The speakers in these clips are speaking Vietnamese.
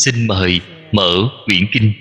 xin mời mở quyển kinh.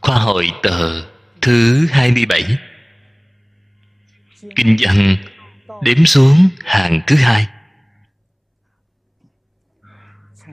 Khoa hội tờ thứ 27 kinh văn đếm xuống hàng thứ hai.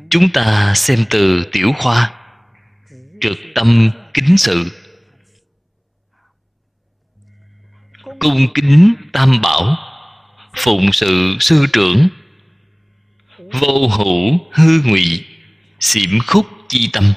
Chúng ta xem từ tiểu khoa trực tâm kính sự. Cung kính tam bảo, phụng sự sư trưởng vô hữu hư ngụy xiểm khúc chi tâm.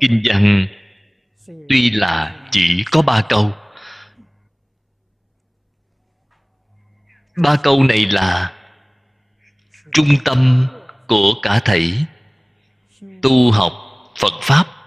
Kinh văn, tuy là chỉ có ba câu. Ba câu này là trung tâm của cả thảy. Tu học phật pháp.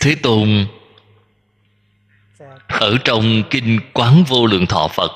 Thế tôn, ở trong kinh quán vô lượng thọ phật,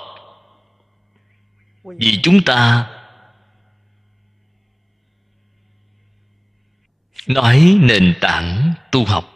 vì chúng ta nói nền tảng tu học.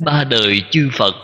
Ba đời chư phật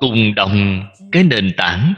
cùng đồng cái nền tảng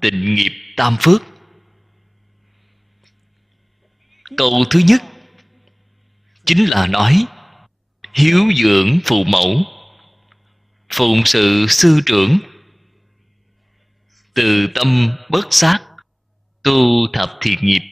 tịnh nghiệp tam phước. Câu thứ nhất chính là nói, hiếu dưỡng phụ mẫu, phụng sự sư trưởng, từ tâm bất sát, tu thập thiện nghiệp.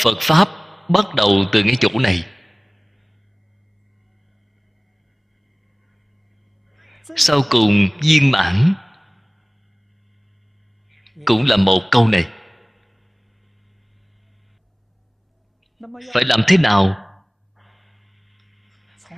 Phật pháp bắt đầu từ cái chỗ này. Sau cùng viên mãn. Cũng là một câu này. Phải làm thế nào?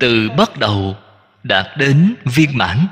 Từ bắt đầu đạt đến viên mãn.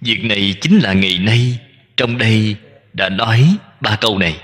Việc này chính là ngày nay trong đây đã nói ba câu này.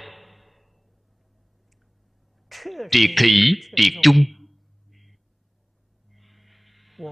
Triệt thị, triệt chung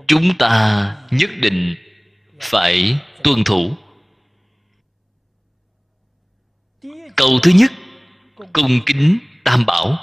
chúng ta nhất định phải tuân thủ. Câu thứ nhất, cung kính tam bảo.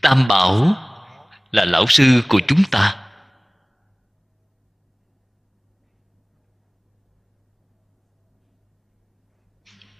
Tam bảo là lão sư của chúng ta.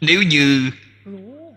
Nếu như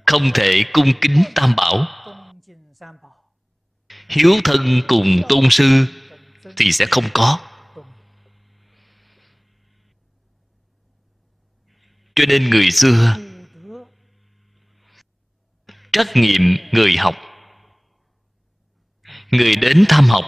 không thể cung kính tam bảo hiếu thân cùng tôn sư thì sẽ không có. Cho nên người xưa, trắc nghiệm người học. Người đến tham học,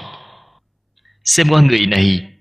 xem qua người này,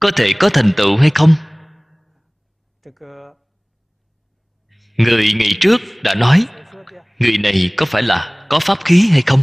có thể có thành tựu hay không? Người ngày trước đã nói, người này có phải là có pháp khí hay không?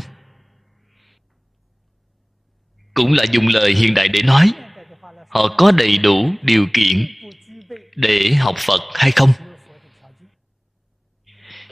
Cũng là dùng lời hiện đại để nói. Họ có đầy đủ điều kiện để học phật hay không?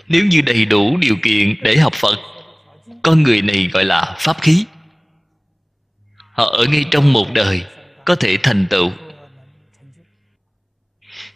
Nếu như đầy đủ điều kiện để học phật con người này gọi là pháp khí. Họ ở ngay trong một đời có thể thành tựu.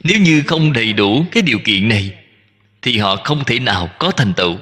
Nếu như không đầy đủ cái điều kiện này, thì họ không thể nào có thành tựu.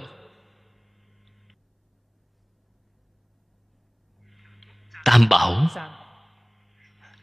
Tam bảo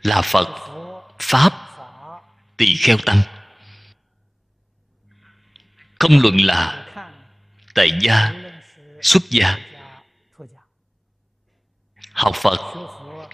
là phật, pháp tỳ kheo tăng. Không luận là tại gia, xuất gia. Học phật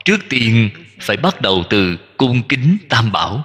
trước tiên phải bắt đầu từ cung kính tam bảo.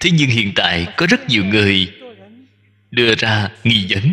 Thế nhưng hiện tại có rất nhiều người đưa ra nghi vấn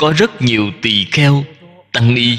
có rất nhiều tỳ kheo, tăng ni.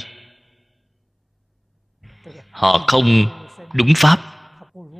Họ không đúng pháp.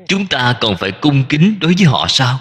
Chúng ta còn phải cung kính đối với họ sao?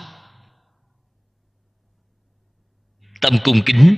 Tâm cung kính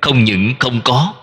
không những không có,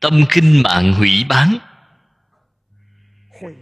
tâm khinh mạng hủy bán.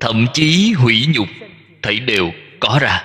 Thậm chí hủy nhục thảy đều có ra.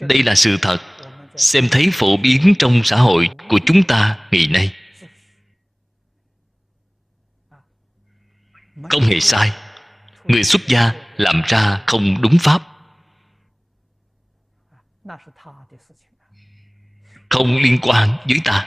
Đây là sự thật xem thấy phổ biến trong xã hội của chúng ta ngày nay. Không hề sai. Người xuất gia làm ra không đúng pháp. Không liên quan với ta.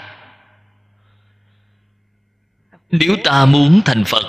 Nếu ta muốn thành phật,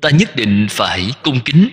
ta nhất định phải cung kính.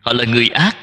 Họ là người ác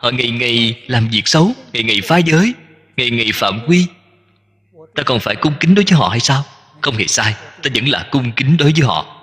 họ ngày ngày làm việc xấu ngày ngày phá giới ngày ngày phạm quy. Ta còn phải cung kính đối với họ hay sao? Không hề sai, ta vẫn là cung kính đối với họ.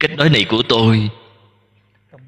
Cách nói này của tôi,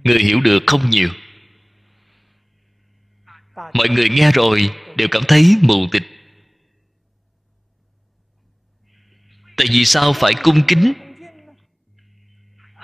người hiểu được không nhiều. Mọi người nghe rồi đều cảm thấy mù tịch tại vì sao phải cung kính?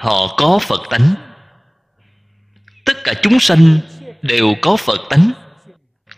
Họ có phật tánh. Tất cả chúng sanh đều có phật tánh.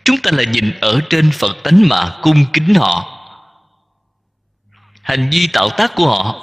Chúng ta là nhìn ở trên phật tánh mà cung kính họ. Hành vi tạo tác của họ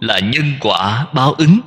là nhân quả báo ứng.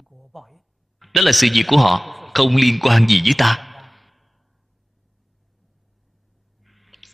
Đó là sự việc của họ, không liên quan gì với ta.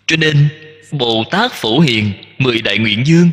Cho nên, bồ tát phổ hiền, mười đại nguyện dương,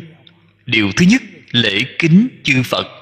điều thứ nhất, lễ kính chư phật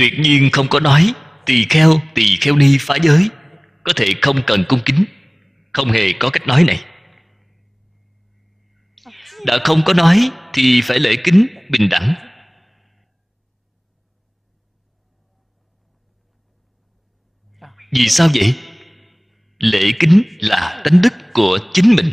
tuyệt nhiên không có nói, tỳ kheo tỳ kheo ni phá giới, có thể không cần cung kính, không hề có cách nói này. Đã không có nói thì phải lễ kính bình đẳng. Vì sao vậy? Lễ kính là tánh đức của chính mình.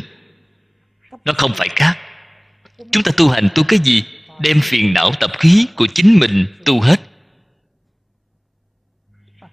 Nó không phải khác. Chúng ta tu hành tu cái gì, đem phiền não tập khí của chính mình tu hết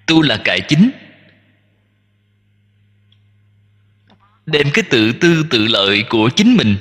tu là cải chính. Đem cái tự tư tự lợi của chính mình,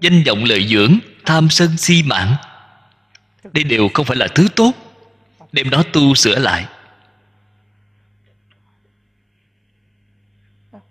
danh vọng lợi dưỡng, tham sân si mạng. Đây đều không phải là thứ tốt. Đem đó tu sửa lại.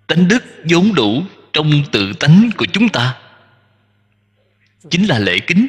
Tánh đức vốn đủ trong tự tánh của chúng ta. Chính là lễ kính.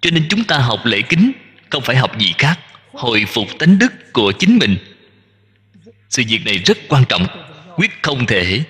Cho nên chúng ta học lễ kính, không phải học gì khác hồi phục tánh đức của chính mình. Sự việc này rất quan trọng, quyết không thể,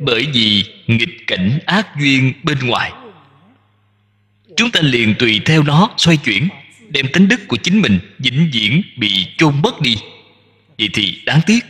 bởi vì nghịch cảnh ác duyên bên ngoài. Chúng ta liền tùy theo nó xoay chuyển, đem tánh đức của chính mình vĩnh viễn bị chôn mất đi. Vậy thì đáng tiếc,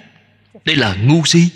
đây là ngu si.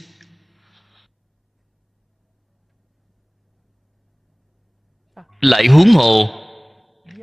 Lại huống hồ,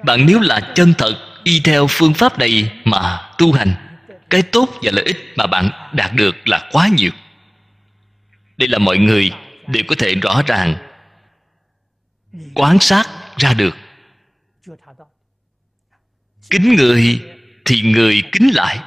bạn nếu là chân thật y theo phương pháp này mà tu hành. Cái tốt và lợi ích mà bạn đạt được là quá nhiều. Đây là mọi người đều có thể rõ ràng quan sát ra được. Kính người thì người kính lại.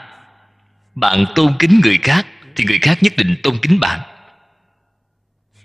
Bạn tôn kính người khác thì người khác nhất định tôn kính bạn.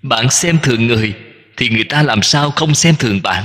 Bạn xem thường người thì người ta làm sao không xem thường bạn?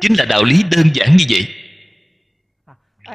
Chính là đạo lý đơn giản như vậy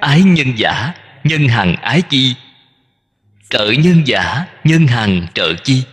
ái nhân giả, nhân hằng ái chi. Trợ nhân giả, nhân hằng trợ chi.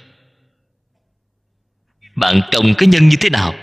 Bạn trồng cái nhân như thế nào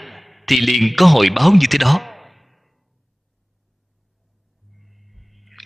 thì liền có hồi báo như thế đó.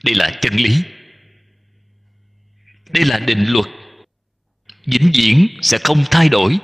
Đây là chân lý. Đây là định luật. Vĩnh viễn sẽ không thay đổi.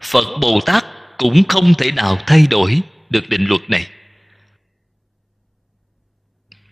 Phật bồ tát cũng không thể nào thay đổi được định luật này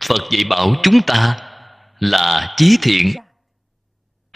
phật dạy bảo chúng ta là chí thiện.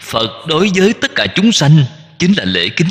Phật đối với tất cả chúng sanh chính là lễ kính.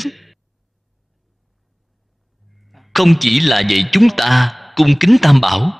Không chỉ là dạy chúng ta cung kính tam bảo,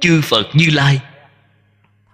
chư phật như lai,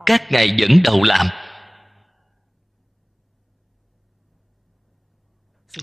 các ngài dẫn đầu làm.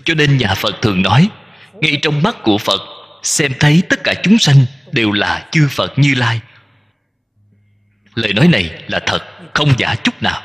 Cho nên nhà phật thường nói, ngay trong mắt của phật, xem thấy tất cả chúng sanh đều là chư phật như lai lời nói này là thật, không giả chút nào.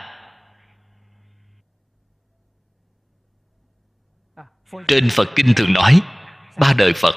Trên phật kinh thường nói, ba đời phật,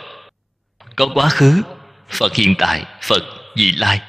có quá khứ, phật hiện tại, phật vị lai.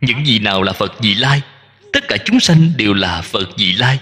Những gì nào là phật vị lai, tất cả chúng sanh đều là phật vị lai.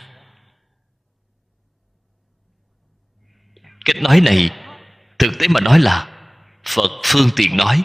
Cách nói này, thực tế mà nói là, phật phương tiện nói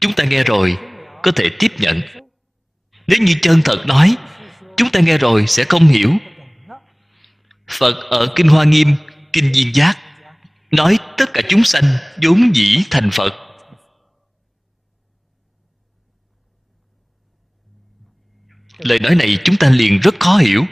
chúng ta nghe rồi, có thể tiếp nhận. Nếu như chân thật nói, chúng ta nghe rồi sẽ không hiểu. Phật ở kinh hoa nghiêm, kinh viên giác, nói tất cả chúng sanh vốn dĩ thành phật. Lời nói này chúng ta liền rất khó hiểu.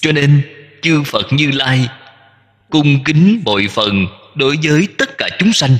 Cho nên, chư phật như lai cung kính bội phần đối với tất cả chúng sanh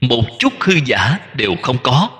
một chút hư giả đều không có.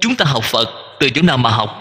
Chúng ta học phật từ chỗ nào mà học?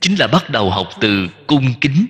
Chính là bắt đầu học từ cung kính.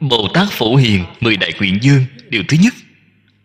Bồ tát phổ hiền, mười đại nguyện dương, điều thứ nhất,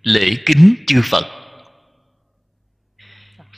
lễ kính chư phật.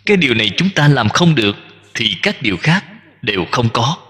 Cái điều này chúng ta làm không được thì các điều khác đều không có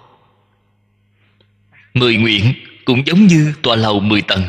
mười nguyện cũng giống như tòa lầu mười tầng.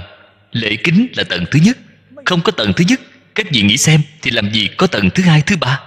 Lễ kính là tầng thứ nhất. Không có tầng thứ nhất, các vị nghĩ xem thì làm gì có tầng thứ hai, thứ ba?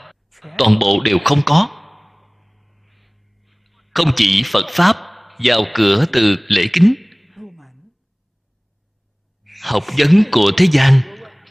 Toàn bộ đều không có. Không chỉ phật pháp vào cửa từ lễ kính. Học vấn của thế gian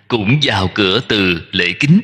cũng vào cửa từ lễ kính.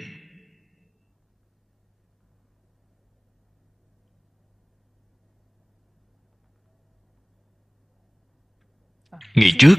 Ngày trước,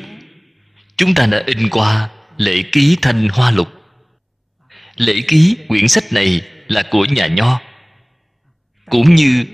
chúng ta đã in qua lễ ký thanh hoa lục. Lễ ký quyển sách này là của nhà nho, cũng như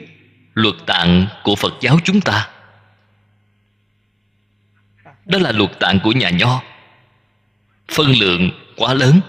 luật tạng của phật giáo chúng ta. Đó là luật tạng của nhà nho. Phân lượng quá lớn.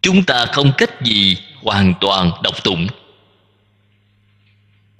Chúng ta không cách gì hoàn toàn đọc tụng.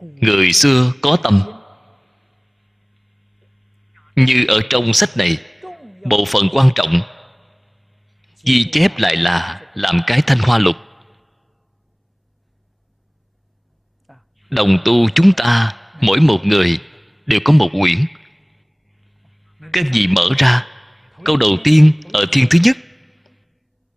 Người xưa có tâm như ở trong sách này, bộ phận quan trọng, ghi chép lại là làm cái thanh hoa lục. Đồng tu chúng ta, mỗi một người đều có một quyển. Cái gì mở ra, câu đầu tiên ở thiên thứ nhất.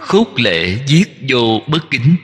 Khúc lệ giết vô bất kính.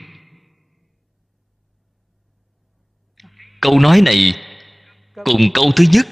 Câu nói này cùng câu thứ nhất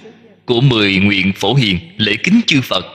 của mười nguyện phổ hiền, lễ kính chư phật.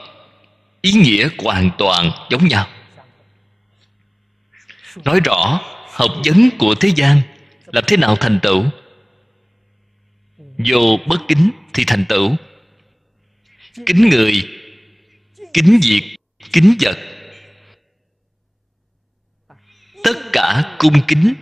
Ý nghĩa hoàn toàn giống nhau. Nói rõ, học vấn của thế gian làm thế nào thành tựu? Vô bất kính thì thành tựu. Kính người, kính việc, kính vật. Tất cả cung kính.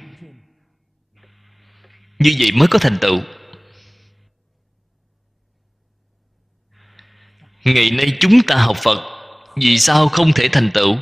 Như vậy mới có thành tựu. Ngày nay chúng ta học phật, vì sao không thể thành tựu?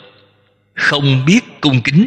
Không biết cung kính.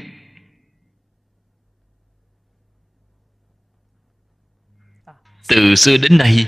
Từ xưa đến nay,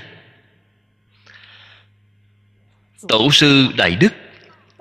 tổ sư đại đức,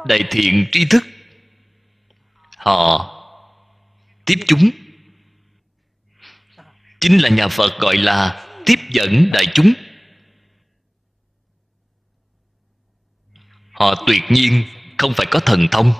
đại thiện tri thức, họ tiếp chúng. Chính là nhà phật gọi là tiếp dẫn đại chúng. Họ tuyệt nhiên không phải có thần thông.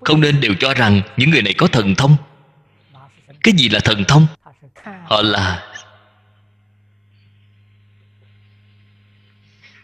Không nên đều cho rằng những người này có thần thông. Cái gì là thần thông? Họ là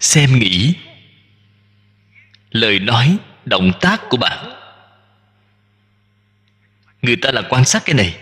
xem nghĩ, lời nói, động tác của bạn. Người ta là quan sát cái này.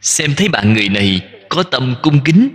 Xem thấy bạn người này có tâm cung kính.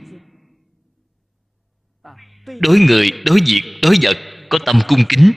Đối người, đối việc, đối vật có tâm cung kính.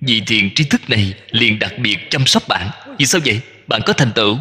Vì thiền tri thức này liền đặc biệt chăm sóc bạn. Vì sao vậy? Bạn có thành tựu.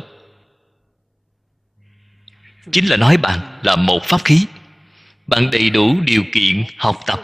Chính là nói bạn là một pháp khí. Bạn đầy đủ điều kiện học tập.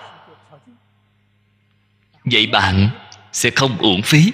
Vậy bạn sẽ không uổng phí.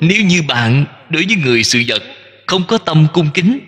Nếu như bạn đối với người sự vật không có tâm cung kính,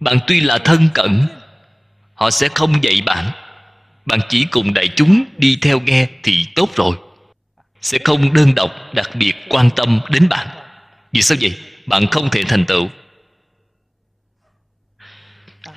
bạn tuy là thân cận họ sẽ không dạy bạn. Bạn chỉ cùng đại chúng đi theo nghe thì tốt rồi. Sẽ không đơn độc đặc biệt quan tâm đến bạn. Vì sao vậy? Bạn không thể thành tựu.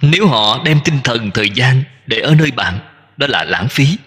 Nếu họ đem tinh thần, thời gian để ở nơi bạn, đó là lãng phí.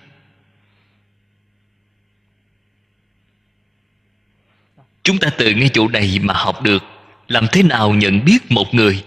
Chúng ta từ ngay chỗ này mà học được làm thế nào nhận biết một người.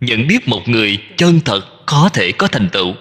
Nhận biết một người chân thật có thể có thành tựu.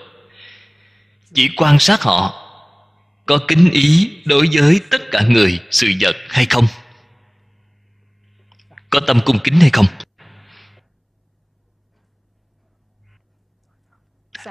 Chỉ quan sát họ, có kính ý đối với tất cả người, sự vật hay không? Có tâm cung kính hay không?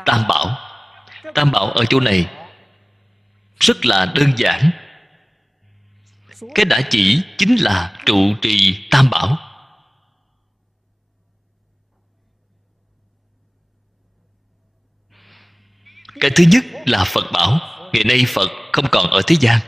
Tam bảo. Tam bảo ở chỗ này rất là đơn giản. Cái đã chỉ chính là trụ trì tam bảo. Cái thứ nhất là phật bảo, ngày nay phật không còn ở thế gian.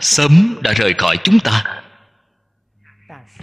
Sớm đã rời khỏi chúng ta.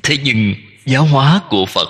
Thế nhưng, giáo hóa của phật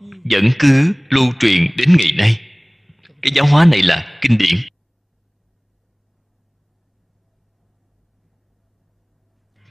vẫn cứ lưu truyền đến ngày nay. Cái giáo hóa này là kinh điển.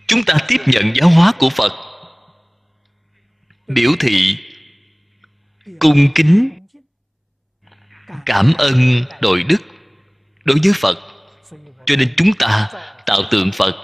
Chúng ta tiếp nhận giáo hóa của phật. Biểu thị cung kính, cảm ơn đội đức, đối với phật. Cho nên chúng ta tạo tượng phật.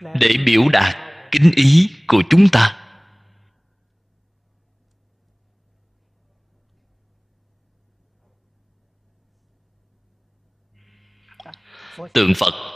Để biểu đạt kính ý của chúng ta. Tượng phật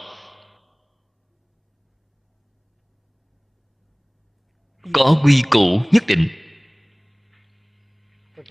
có quy củ nhất định.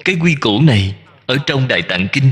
Cái quy củ này ở trong đại tạng kinh.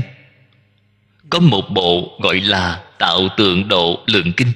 Có một bộ gọi là tạo tượng độ lượng kinh.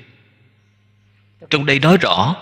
Trong đây nói rõ,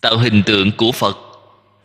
tạo hình tượng của phật,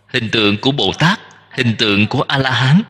hình tượng của bồ tát, hình tượng của a la hán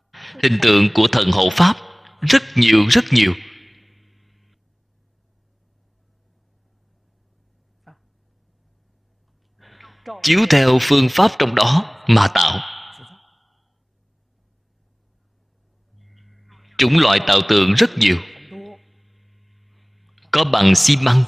hình tượng của thần hộ pháp, rất nhiều rất nhiều. Chiếu theo phương pháp trong đó mà tạo. Chủng loại tạo tượng rất nhiều. Có bằng xi măng.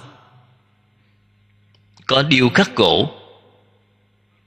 Có điêu khắc gỗ.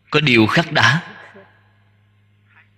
Có điêu khắc đá.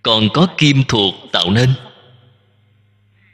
Còn có kim thuộc tạo nên.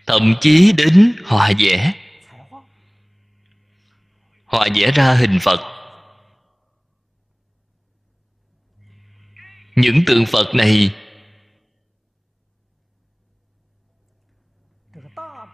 Thậm chí đến hòa vẽ hòa vẽ ra hình phật. Những tượng phật này.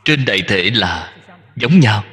Trên đại thể là giống nhau.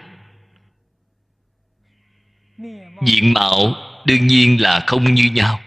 Diện mạo đương nhiên là không như nhau.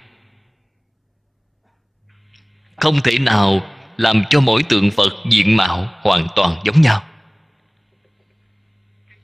Không thể nào làm cho mỗi tượng phật diện mạo hoàn toàn giống nhau.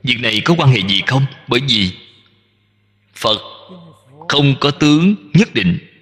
Việc này có quan hệ gì không? Bởi vì phật không có tướng nhất định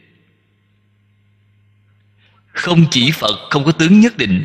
không chỉ phật, không có tướng nhất định.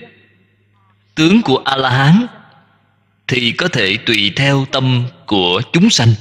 Tướng của a la hán thì có thể tùy theo tâm của chúng sanh.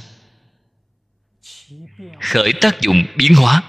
Khởi tác dụng biến hóa.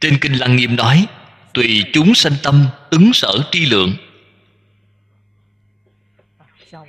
Trên kinh lăng nghiêm nói, tùy chúng sanh tâm ứng sở tri lượng.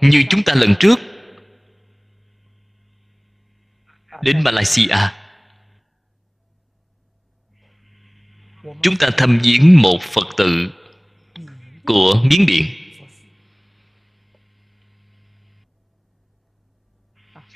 Như chúng ta lần trước, đến malaysia chúng ta thăm viếng một phật tự của miến điện.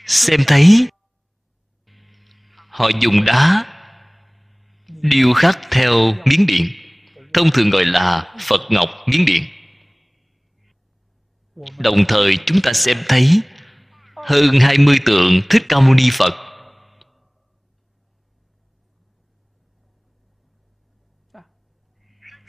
Xem thấy, họ dùng đá điêu khắc theo miếng điện, thông thường gọi là phật ngọc miếng điện. Đồng thời chúng ta xem thấy hơn 20 tượng Thích Ca Mâu Ni Phật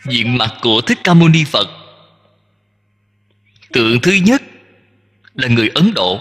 diện mặt của thích ca mâu ni phật. Tượng thứ nhất là người ấn độ.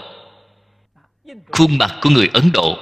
Khuôn mặt của người ấn độ.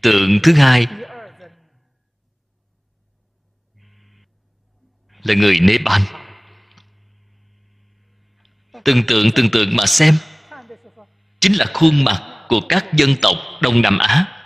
Tượng thứ hai là người nepal. Từng tượng từng tượng mà xem chính là khuôn mặt của các dân tộc đông nam á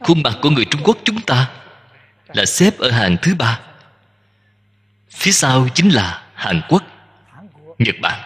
khuôn mặt của người trung quốc chúng ta là xếp ở hàng thứ ba. Phía sau chính là hàn quốc, nhật bản.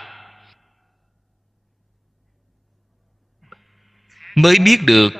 Mới biết được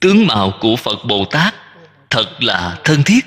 tướng mạo của phật bồ tát thật là thân thiết.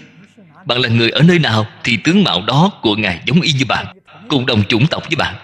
Bạn là người ở nơi nào thì tướng mạo đó của ngài giống y như bạn, cùng đồng chủng tộc với bạn,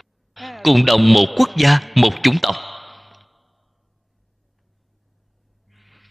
cùng đồng một quốc gia, một chủng tộc.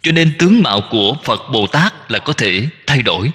Cho nên tướng mạo của phật bồ tát là có thể thay đổi.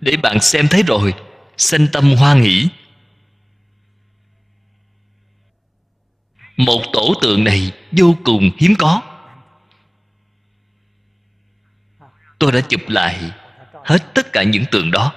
Để bạn xem thấy rồi sanh tâm hoan nghỉ, một tổ tượng này vô cùng hiếm có. Tôi đã chụp lại hết tất cả những tượng đó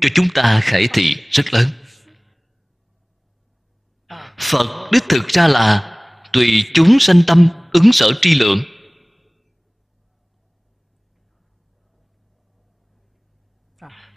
cho chúng ta khải thị rất lớn. Phật đích thực ra là tùy chúng sanh tâm ứng sở tri lượng.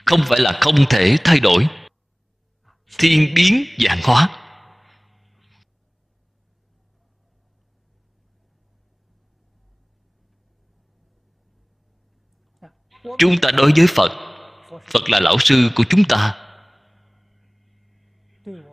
Không phải là không thể thay đổi. Thiên biến dạng hóa. Chúng ta đối với phật phật là lão sư của chúng ta.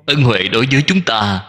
Ân huệ đối với chúng ta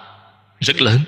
rất lớn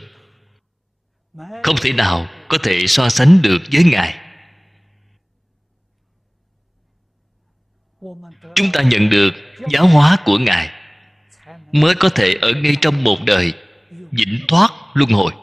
không thể nào có thể so sánh được với ngài. Chúng ta nhận được giáo hóa của ngài mới có thể ở ngay trong một đời vĩnh thoát luân hồi.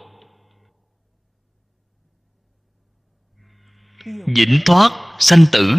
Vĩnh thoát sanh tử.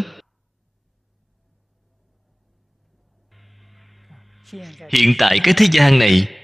Hiện tại cái thế gian này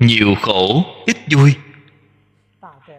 nhiều khổ, ít vui.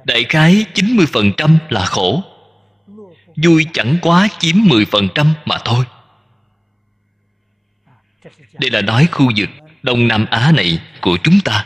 Đại khái 90% là khổ. Vui chẳng quá chiếm 10% mà thôi. Đây là nói khu vực đông nam á này của chúng ta.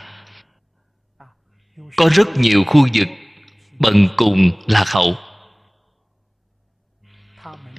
Có rất nhiều khu vực bần cùng lạc hậu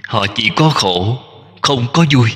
họ chỉ có khổ, không có vui.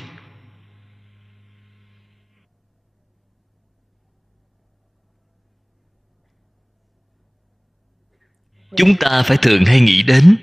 Chúng ta phải thường hay nghĩ đến,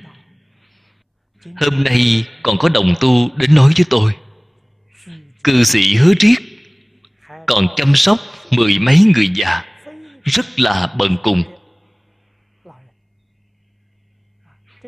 hôm nay còn có đồng tu đến nói với tôi. Cư sĩ hứa triết, còn chăm sóc mười mấy người già, rất là bần cùng.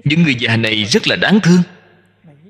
Những người già này rất là đáng thương.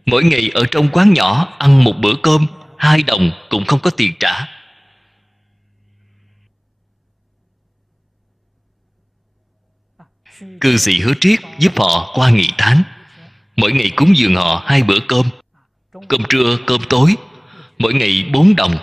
Mỗi ngày ở trong quán nhỏ ăn một bữa cơm, hai đồng cũng không có tiền trả. Cư sĩ hứa triết giúp họ qua nghị tháng. Mỗi ngày cúng dường họ hai bữa cơm. Cơm trưa, cơm tối. Mỗi ngày bốn đồng.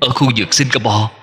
Ở khu vực singapore,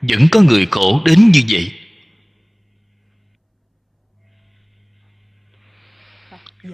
vẫn có người khổ đến như vậy.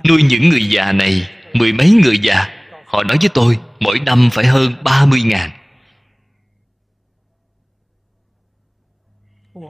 Nuôi những người già này, mười mấy người già, họ nói với tôi, mỗi năm phải hơn ba mươi ngàn.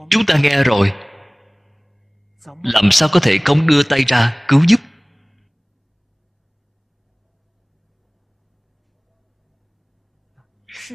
Chúng ta nghe rồi. Làm sao có thể không đưa tay ra cứu giúp?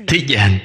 Thế gian,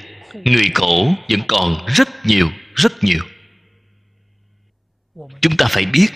người khổ vẫn còn rất nhiều rất nhiều. Chúng ta phải biết.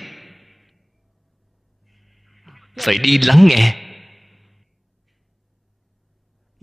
Phải đi lắng nghe.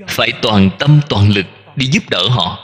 Phải toàn tâm toàn lực đi giúp đỡ họ.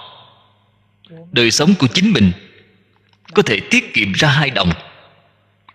Đời sống của chính mình có thể tiết kiệm ra hai đồng.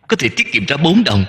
Có thể tiết kiệm ra bốn đồng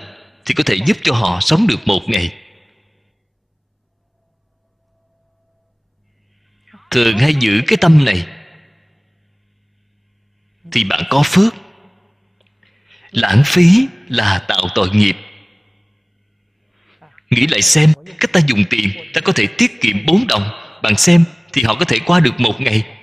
thì có thể giúp cho họ sống được một ngày. Thường hay giữ cái tâm này. Thì bạn có phước. Lãng phí là tạo tội nghiệp. Nghĩ lại xem, cách ta dùng tiền, ta có thể tiết kiệm bốn đồng. Bạn xem thì họ có thể qua được một ngày.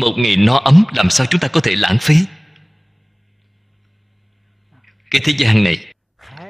Một ngày no ấm, làm sao chúng ta có thể lãng phí? Cái thế gian này,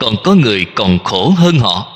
còn có người còn khổ hơn họ.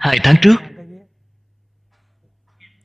Hai tháng trước,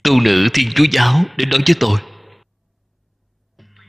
tu nữ thiên chúa giáo đến đón với tôi.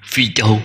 Phi châu,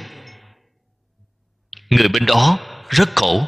người bên đó rất khổ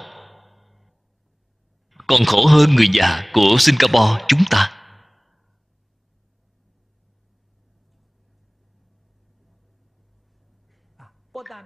còn khổ hơn người già của singapore chúng ta.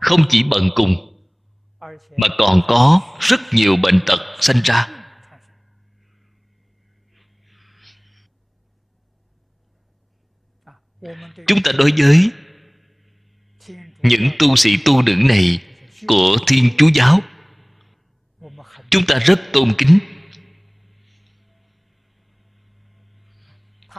Không chỉ bận cùng, mà còn có rất nhiều bệnh tật sanh ra. Chúng ta đối với những tu sĩ tu nữ này của thiên chúa giáo, chúng ta rất tôn kính.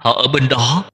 Họ ở bên đó.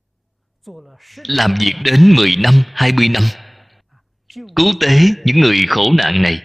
Làm việc đến 10 năm, 20 năm. Cứu tế những người khổ nạn này.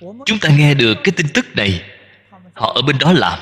Chúng ta nghe được cái tin tức này. Họ ở bên đó làm.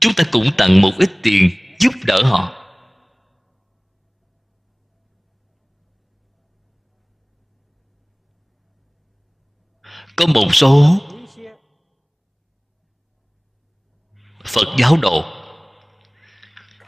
Chúng ta cũng tặng một ít tiền giúp đỡ họ. Có một số phật giáo đồ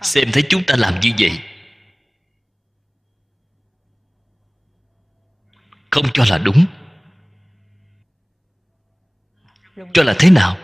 xem thấy chúng ta làm như vậy. Không cho là đúng. Cho là thế nào?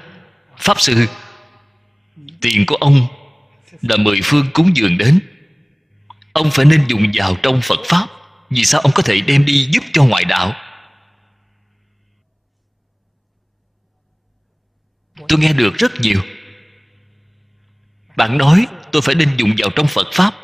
Pháp sư, tiền của ông là mười phương cúng dường đến. Ông phải nên dùng vào trong phật pháp. Vì sao ông có thể đem đi giúp cho ngoại đạo? Tôi nghe được rất nhiều bạn nói tôi phải nên dùng vào trong phật pháp.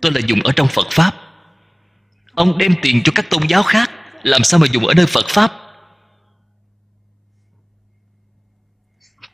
Tôi là dùng ở trong phật pháp. Ông đem tiền cho các tôn giáo khác, làm sao mà dùng ở nơi phật pháp?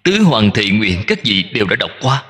Tứ hoàng thị nguyện, các vị đều đã đọc qua.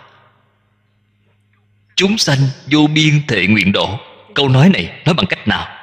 Chúng sanh vô biên thệ nguyện độ. Câu nói này nói bằng cách nào?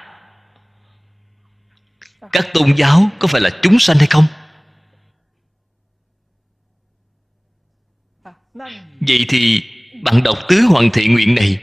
Các tôn giáo có phải là chúng sanh hay không? Vậy thì bạn đọc tứ hoàng thị nguyện này,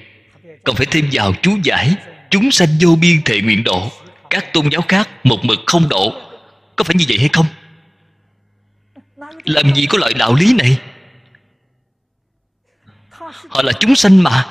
còn phải thêm vào chú giải chúng sanh vô biên thệ nguyện độ, các tôn giáo khác một mực không độ. Có phải như vậy hay không? Làm gì có loại đạo lý này? Họ là chúng sanh mà.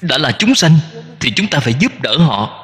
Đã là chúng sanh thì chúng ta phải giúp đỡ họ.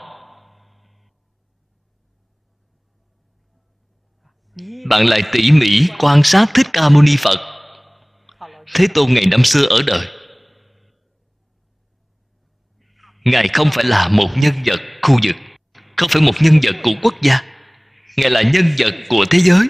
Bạn lại tỉ mỉ quan sát thích ca mâu ni phật. Thế tôn ngày năm xưa ở đời. Ngài không phải là một nhân vật khu vực, không phải một nhân vật của quốc gia. Ngài là nhân vật của thế giới.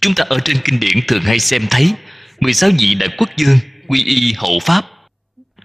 Chúng ta ở trên kinh điển thường hay xem thấy 16 vị đại quốc dương quy y hậu pháp.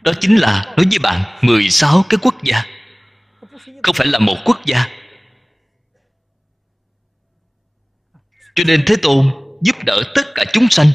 Đó chính là nói với bạn 16 cái quốc gia. Không phải là một quốc gia. Cho nên thế tôn giúp đỡ tất cả chúng sanh.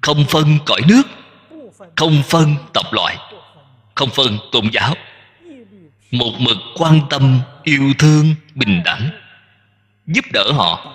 Không phân cõi nước, không phân tộc loại, không phân tôn giáo. Một mực quan tâm, yêu thương, bình đẳng, giúp đỡ họ.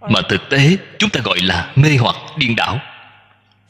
Mà thực tế, chúng ta gọi là mê hoặc điên đảo.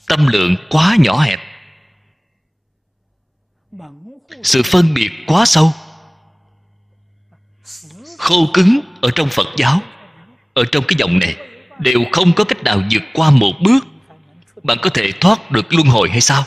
Tâm lượng quá nhỏ hẹp sự phân biệt quá sâu. Khô cứng ở trong phật giáo, ở trong cái dòng này, đều không có cách nào vượt qua một bước. Bạn có thể thoát được luân hồi hay sao?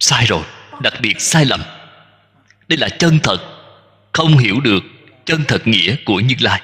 Sai rồi, đặc biệt sai lầm. Đây là chân thật, không hiểu được chân thật nghĩa của như lai.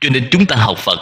Cho nên chúng ta học phật,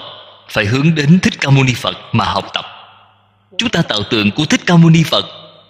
phải hướng đến thích ca mâu ni phật mà học tập. Chúng ta tạo tượng của thích ca mâu ni phật,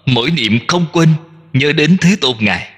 mỗi niệm không quên, nhớ đến thế tôn ngài.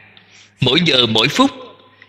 Mỗi giờ, mỗi phút,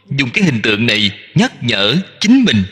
dùng cái hình tượng này nhắc nhở chính mình.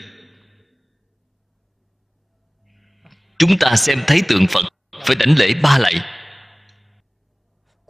Chúng ta xem thấy tượng phật phải đảnh lễ ba lạy.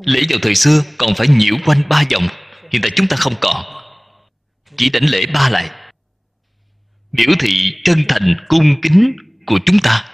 Lễ vào thời xưa còn phải nhiễu quanh ba vòng hiện tại chúng ta không còn. Chỉ đảnh lễ ba lạy biểu thị chân thành cung kính của chúng ta.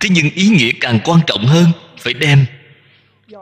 Thế nhưng ý nghĩa càng quan trọng hơn phải đem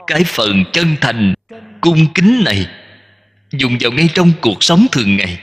cái phần chân thành cung kính này dùng vào ngay trong cuộc sống thường ngày.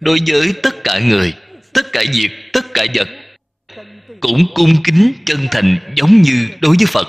Đối với tất cả người, tất cả việc, tất cả vật cũng cung kính chân thành giống như đối với phật.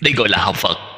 Đây gọi là học phật.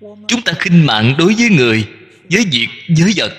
Chúng ta khinh mạng đối với người, với việc, với vật.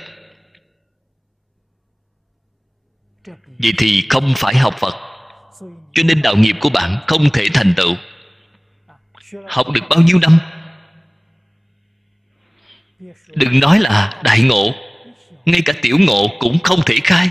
Vậy thì không phải học phật, cho nên đạo nghiệp của bạn không thể thành tựu. Học được bao nhiêu năm? Đừng nói là đại ngộ, ngay cả tiểu ngộ cũng không thể khai.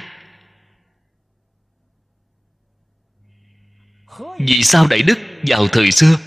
Vì sao đại đức vào thời xưa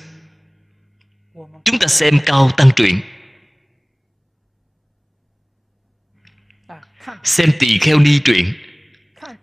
chúng ta xem cao tăng truyện xem tỳ kheo ni truyện.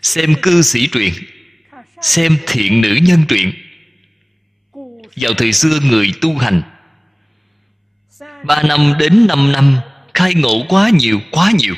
Xem cư sĩ truyện. Xem thiện nữ nhân truyện. Vào thời xưa người tu hành, ba năm đến năm năm, khai ngộ quá nhiều quá nhiều.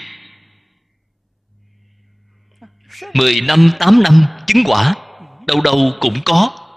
Mười năm, tám năm, chứng quả, đâu đâu cũng có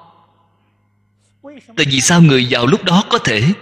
tại vì sao người giàu lúc đó có thể,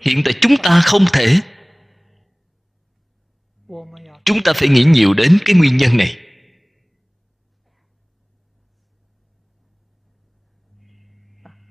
hiện tại chúng ta không thể? Chúng ta phải nghĩ nhiều đến cái nguyên nhân này.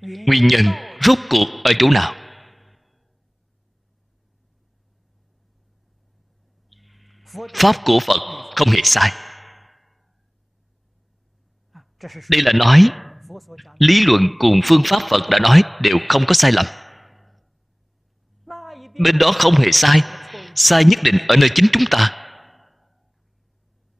Nguyên nhân rốt cuộc ở chỗ nào? Pháp của phật không hề sai. Đây là nói lý luận cùng phương pháp phật đã nói đều không có sai lầm. Bên đó không hề sai sai nhất định ở nơi chính chúng ta.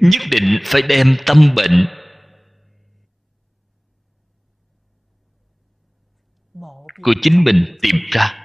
Nhất định phải đem tâm bệnh của chính mình tìm ra.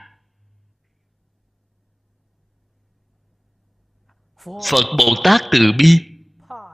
Phật bồ tát từ bi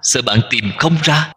sợ bạn tìm không ra.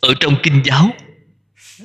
Ở trong kinh giáo,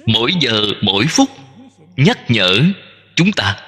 mỗi giờ, mỗi phút nhắc nhở chúng ta.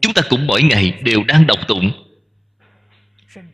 Chúng ta cũng mỗi ngày đều đang đọc tụng.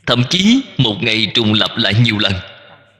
Thậm chí một ngày trùng lập lại nhiều lần.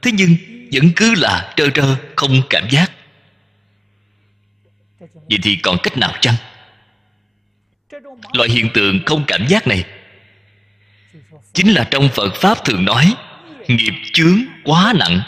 Thế nhưng vẫn cứ là trơ trơ, không cảm giác. Vậy thì còn cách nào chăng? Loại hiện tượng không cảm giác này chính là trong phật pháp thường nói, nghiệp chướng quá nặng.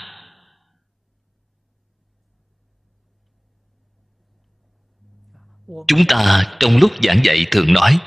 Chúng ta trong lúc giảng dạy thường nói,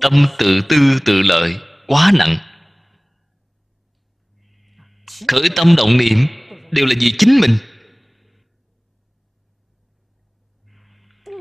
tâm tự tư tự lợi quá nặng. Khởi tâm động niệm đều là vì chính mình.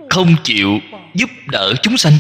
Không chịu giúp đỡ chúng sanh.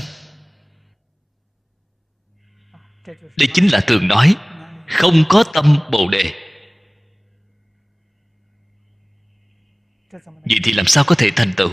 Đây chính là thường nói, không có tâm bồ đề. Vậy thì làm sao có thể thành tựu?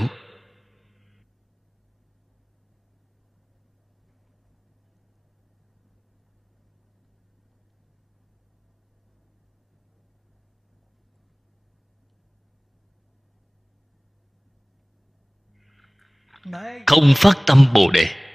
Không phát tâm bồ đề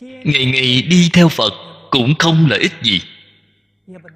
ngày ngày đi theo phật cũng không lợi ích gì,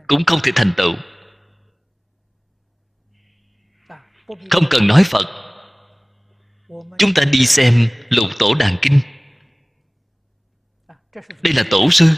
cũng không thể thành tựu. Không cần nói phật, chúng ta đi xem lục tổ đàn kinh. Đây là tổ sư.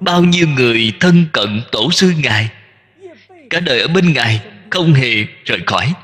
Bao nhiêu người thân cận tổ sư ngài, cả đời ở bên ngài không hề rời khỏi.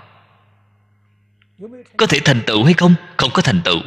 Có thể thành tựu hay không? Không có thành tựu.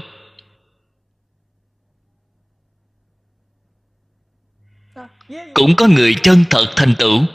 Cũng có người chân thật thành tựu.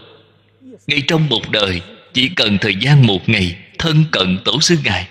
Ngay trong một đời, chỉ cần thời gian một ngày, thân cận tổ sư ngài.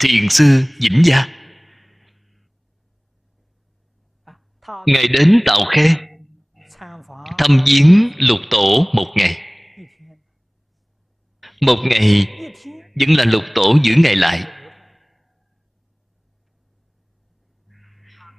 Thiền sư vĩnh gia. Ngài đến tàu khe, thăm viếng lục tổ một ngày. Một ngày vẫn là lục tổ giữ ngày lại.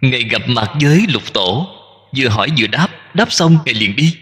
Ngày gặp mặt với lục tổ. Vừa hỏi vừa đáp. Đáp xong ngày liền đi.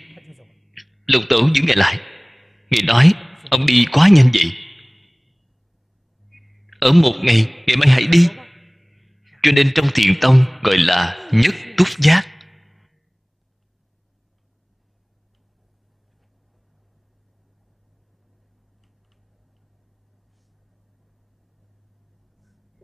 Lục tổ giữ ngày lại. Ngày nói, ông đi quá nhanh vậy. Ở một ngày ngày mai hãy đi. Cho nên trong thiền tông gọi là nhất túc giác.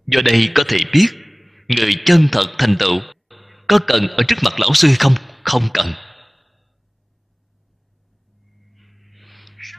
Do đây có thể biết người chân thật thành tựu, có cần ở trước mặt lão sư không? Không cần.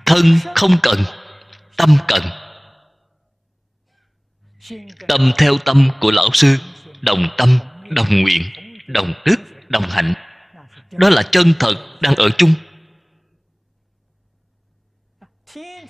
Thân không cần, tâm cần. Tâm theo tâm của lão sư, đồng tâm, đồng nguyện, đồng đức, đồng hạnh. Đó là chân thật đang ở chung.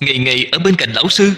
Ngày ngày ở bên cạnh lão sư,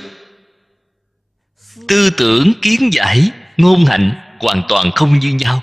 tư tưởng kiến giải, ngôn hạnh hoàn toàn không như nhau.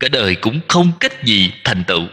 Cả đời cũng không cách gì thành tựu.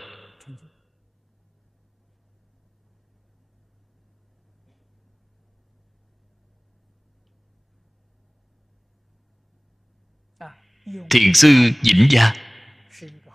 Thiền sư vĩnh gia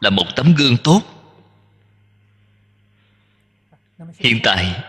là một tấm gương tốt. Hiện tại,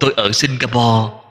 tôi ở singapore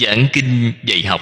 giảng kinh dạy học.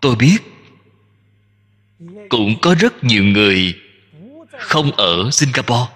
Tôi biết, cũng có rất nhiều người không ở singapore.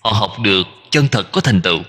Họ học được chân thật có thành tựu.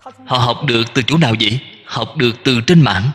Họ học được từ chỗ nào vậy? Học được từ trên mạng.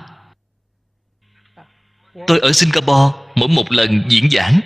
Tôi ở singapore mỗi một lần diễn giảng.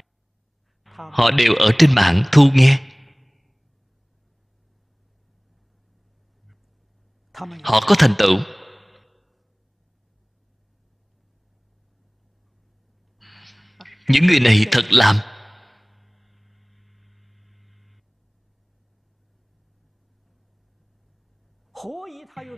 Họ đều ở trên mạng thu nghe. Họ có thành tựu. Những người này thật làm.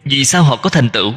Vì sao họ có thành tựu?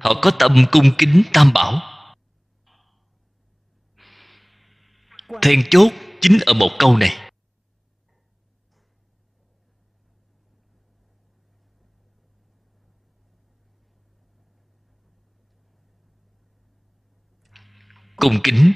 Họ có tâm cung kính tam bảo. Then chốt chính ở một câu này. Cung kính,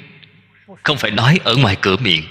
không phải nói ở ngoài cửa miệng.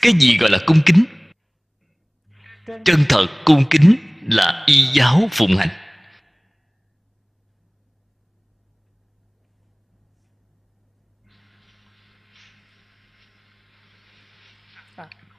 Cái gì gọi là cung kính? Chân thật cung kính là y giáo phụng hành.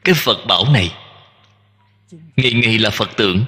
Cái phật bảo này, ngày ngày là phật tượng.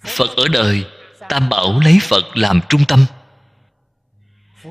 Phật ở đời tam bảo lấy phật làm trung tâm.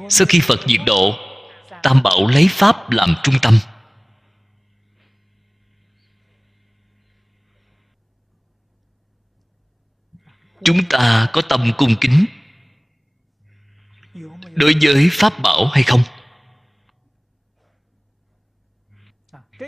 Sau khi phật diệt độ tam bảo lấy pháp làm trung tâm. Chúng ta có tâm cung kính. Đối với pháp bảo hay không?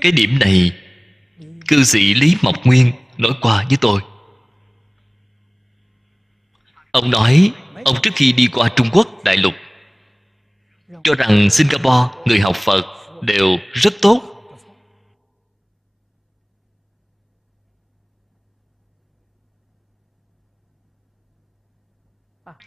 Cái điểm này, cư sĩ lý mộc nguyên nói qua với tôi ông nói, ông trước khi đi qua trung quốc, đại lục, cho rằng singapore, người học phật, đều rất tốt.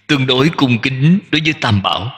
Tương đối cung kính đối với tam bảo.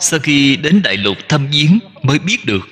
Sau khi đến đại lục thăm viếng mới biết được,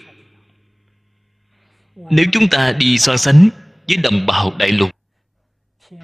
nếu chúng ta đi so sánh với đồng bào đại lục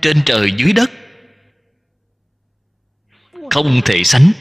trên trời dưới đất, không thể sánh.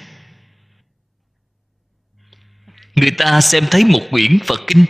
Người ta xem thấy một quyển phật kinh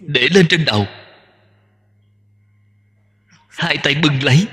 để lên trên đầu. Hai tay bưng lấy.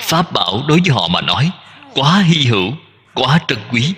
Pháp bảo đối với họ mà nói, quá hy hữu, quá trân quý.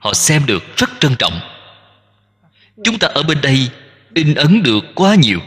Họ xem được rất trân trọng. Chúng ta ở bên đây in ấn được quá nhiều.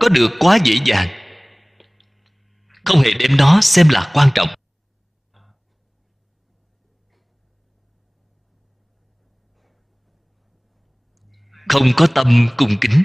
Có được quá dễ dàng. Không hề đem nó xem là quan trọng. Không có tâm cung kính.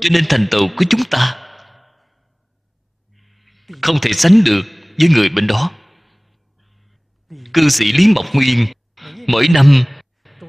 Cho nên thành tựu của chúng ta không thể sánh được với người bên đó. Cư sĩ lý mộc nguyên mỗi năm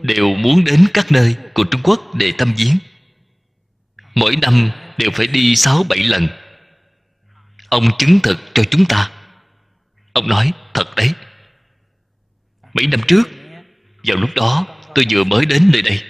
đều muốn đến các nơi của trung quốc để thăm viếng. Mỗi năm đều phải đi sáu bảy lần. Ông chứng thực cho chúng ta. Ông nói, thật đấy. Mấy năm trước, vào lúc đó tôi vừa mới đến nơi đây.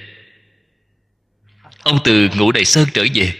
Ông từ ngũ đại sơn trở về.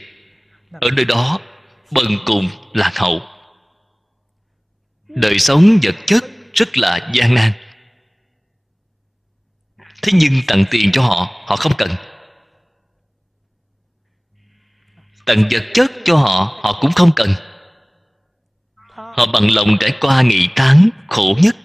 Ở nơi đó, bần cùng lạc hậu đời sống vật chất rất là gian nan. Thế nhưng tặng tiền cho họ họ không cần. Tặng vật chất cho họ họ cũng không cần. Họ bằng lòng trải qua ngày tháng khổ nhất.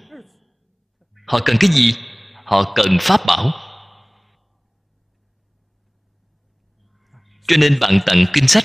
Họ cần cái gì? Họ cần pháp bảo. Cho nên bạn tặng kinh sách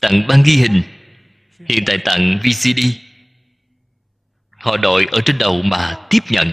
tặng băng ghi hình hiện tại tặng vcd họ đội ở trên đầu mà tiếp nhận.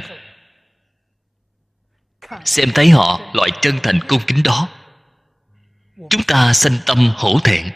Xem thấy họ, loại chân thành cung kính đó. Chúng ta sanh tâm hổ thẹn.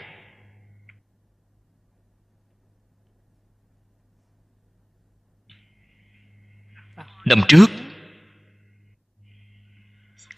Năm trước,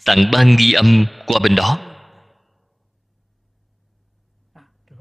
tặng ban ghi âm qua bên đó.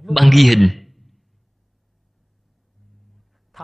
Ban ghi hình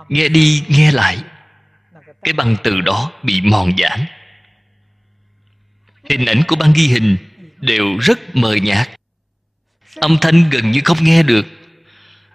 nghe đi, nghe lại. Cái băng từ đó bị mòn giãn. Hình ảnh của băng ghi hình đều rất mờ nhạt. Âm thanh gần như không nghe được.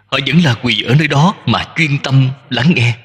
Họ vẫn là quỳ ở nơi đó mà chuyên tâm lắng nghe.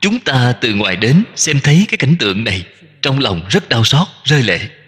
Chúng ta từ ngoài đến xem thấy cái cảnh tượng này trong lòng rất đau xót, rơi lệ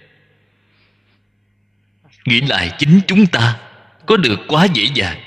nghĩ lại chính chúng ta, có được quá dễ dàng.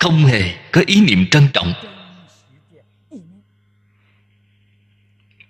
Không hề có ý niệm trân trọng.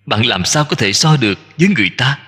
Bạn làm sao có thể so được với người ta?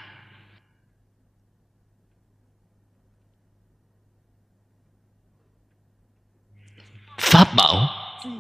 Pháp bảo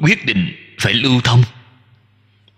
quyết định phải lưu thông.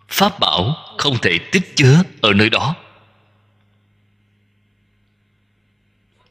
Pháp bảo không thể tích chứa ở nơi đó.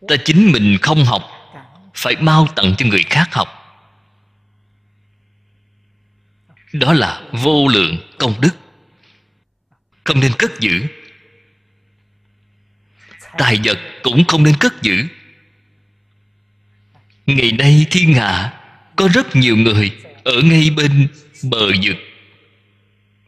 Ta chính mình không học, phải mau tặng cho người khác học. Đó là vô lượng công đức. Không nên cất giữ. Tài vật cũng không nên cất giữ. Ngày nay thiên hạ có rất nhiều người ở ngay bên bờ vực.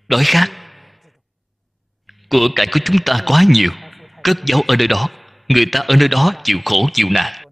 Đói khát. Của cải của chúng ta quá nhiều, cất giấu ở nơi đó người ta ở nơi đó chịu khổ, chịu nạn.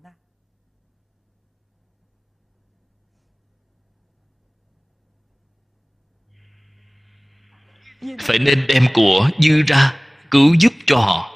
Phải nên đem của dư ra cứu giúp cho họ.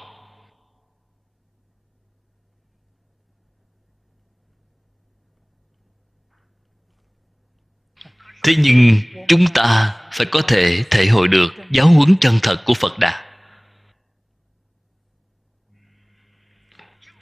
Thế nhưng chúng ta phải có thể thể hội được giáo huấn chân thật của phật đà.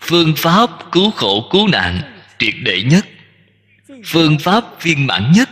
Phương pháp cứu khổ cứu nạn triệt để nhất. Phương pháp viên mãn nhất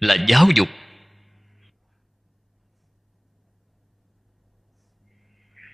là giáo dục.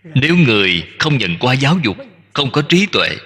Nếu người không nhận qua giáo dục, không có trí tuệ,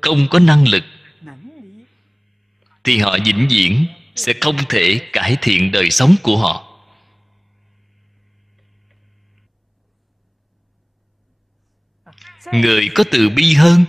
không có năng lực, thì họ vĩnh viễn sẽ không thể cải thiện đời sống của họ. Người có từ bi hơn,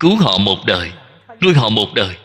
cứu họ một đời, nuôi họ một đời.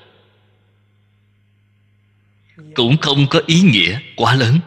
Cũng không có ý nghĩa quá lớn.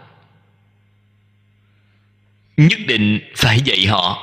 Nhất định phải dạy họ,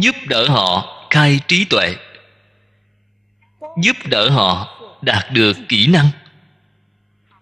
giúp đỡ họ khai trí tuệ, giúp đỡ họ đạt được kỹ năng.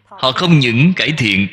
Họ không những cải thiện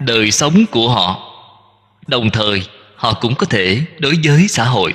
đời sống của họ, đồng thời họ cũng có thể đối với xã hội,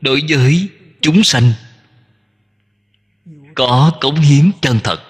đối với chúng sanh, có cống hiến chân thật.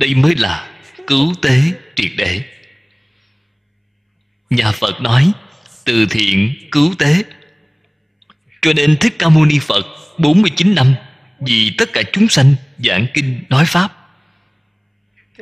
Đây mới là cứu tế triệt để. Nhà phật nói, từ thiện cứu tế. Cho nên thích ca mâu ni phật 49 năm vì tất cả chúng sanh giảng kinh nói pháp.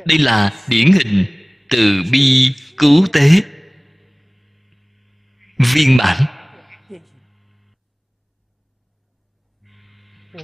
Đây là điển hình từ bi cứu tế. Viên mãn.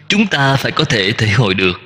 Chúng ta phải có thể thể hội được.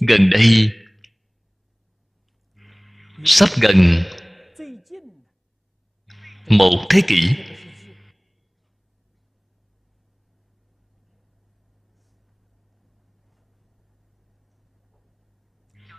Gần đây, sắp gần một thế kỷ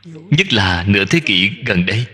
nhất là nửa thế kỷ gần đây.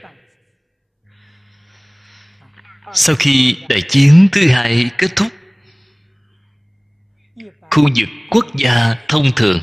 Sau khi đại chiến thứ hai kết thúc, khu vực quốc gia thông thường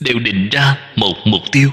đều định ra một mục tiêu,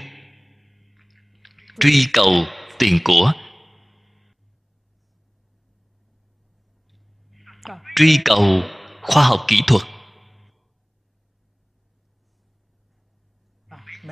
truy cầu tiền của. Truy cầu khoa học kỹ thuật.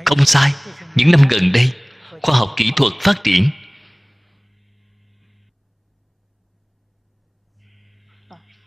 Không sai, những năm gần đây, khoa học kỹ thuật phát triển.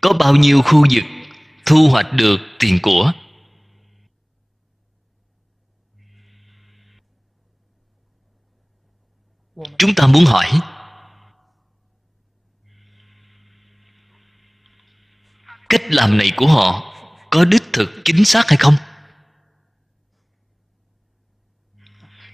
Có bao nhiêu khu vực thu hoạch được tiền của? Chúng ta muốn hỏi, cách làm này của họ có đích thực chính xác hay không?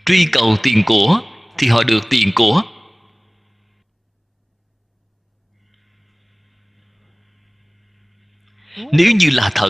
Truy cầu tiền của thì họ được tiền của. Nếu như là thật,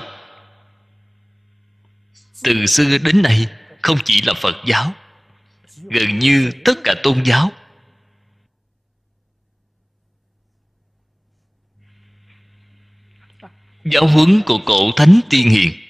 từ xưa đến nay không chỉ là phật giáo, gần như tất cả tôn giáo. Giáo huấn của cổ thánh tiên hiền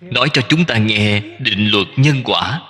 nói cho chúng ta nghe định luật nhân quả.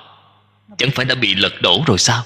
Chẳng phải đã bị lật đổ rồi sao?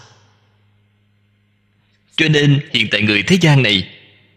Cho nên hiện tại người thế gian này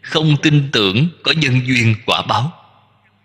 không tin tưởng có nhân duyên quả báo.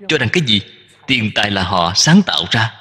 Cho rằng cái gì? Tiền tài là họ sáng tạo ra.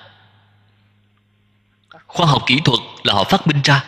Khoa học kỹ thuật là họ phát minh ra.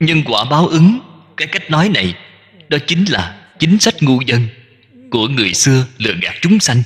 Nhân quả báo ứng, cái cách nói này, đó chính là chính sách ngu dân của người xưa lừa gạt chúng sanh.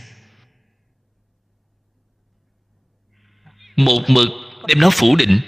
Một mực đem nó phủ định.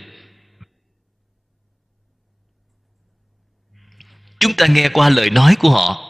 Chúng ta nghe qua lời nói của họ.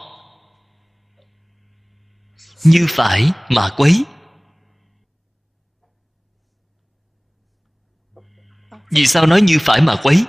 Như phải mà quấy. Vì sao nói như phải mà quấy?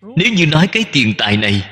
Nếu như nói cái tiền tài này,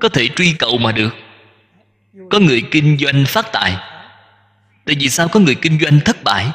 có thể truy cầu mà được có người kinh doanh phát tài. Tại vì sao có người kinh doanh thất bại?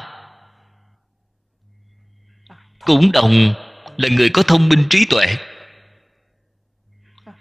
Cũng đồng là người có thông minh trí tuệ.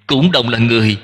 Cũng đồng là người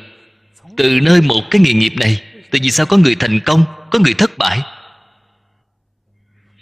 từ nơi một cái nghề nghiệp này. Tại vì sao có người thành công, có người thất bại?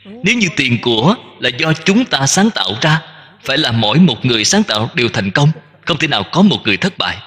Nếu như tiền của là do chúng ta sáng tạo ra, phải là mỗi một người sáng tạo đều thành công, không thể nào có một người thất bại.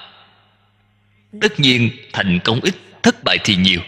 Tất nhiên thành công ít thất bại thì nhiều.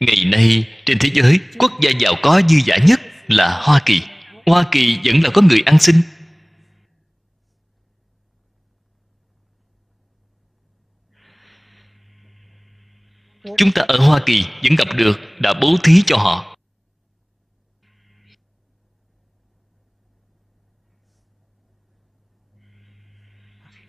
Ngày nay, trên thế giới, quốc gia giàu có dư giả nhất là hoa kỳ. Hoa kỳ vẫn là có người ăn xin. Chúng ta ở hoa kỳ vẫn gặp được đã bố thí cho họ.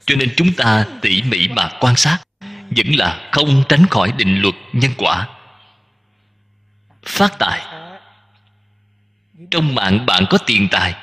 Cho nên chúng ta tỉ mỉ mà quan sát, vẫn là không tránh khỏi định luật nhân quả. Phát tài. Trong mạng bạn có tiền tài.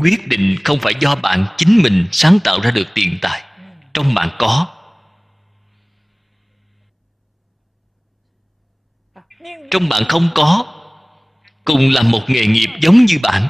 Quyết định không phải do bạn chính mình sáng tạo ra được tiền tài. Trong mạng có. Trong bạn không có, cùng làm một nghề nghiệp giống như bạn.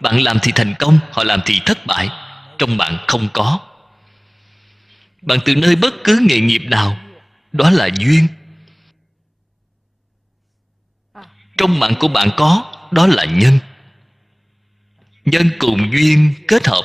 Bạn làm thì thành công, họ làm thì thất bại trong bạn không có. Bạn từ nơi bất cứ nghề nghiệp nào, đó là duyên. Trong mạng của bạn có, đó là nhân. Nhân cùng duyên kết hợp,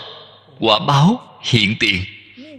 quả báo, hiện tiền.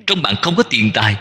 Trong bạn không có tiền tài,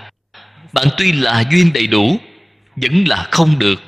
bạn tuy là duyên đầy đủ, vẫn là không được,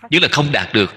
vẫn là không đạt được.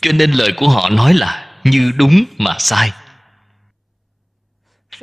Cho nên lời của họ nói là như đúng mà sai.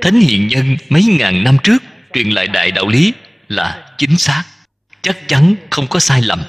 Thánh hiền nhân mấy ngàn năm trước truyền lại đại đạo lý là chính xác, chắc chắn không có sai lầm.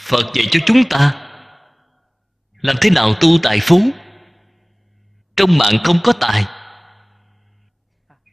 Phật dạy cho chúng ta làm thế nào tu tài phú. Trong mạng không có tài.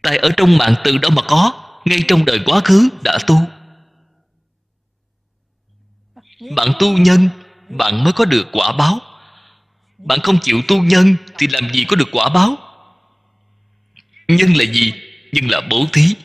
Tài ở trong mạng từ đâu mà có, ngay trong đời quá khứ đã tu. Bạn tu nhân bạn mới có được quả báo. Bạn không chịu tu nhân thì làm gì có được quả báo? Nhân là gì? Nhân là bố thí.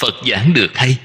Phật giảng được hay?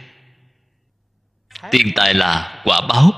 Tiền tài là quả báo.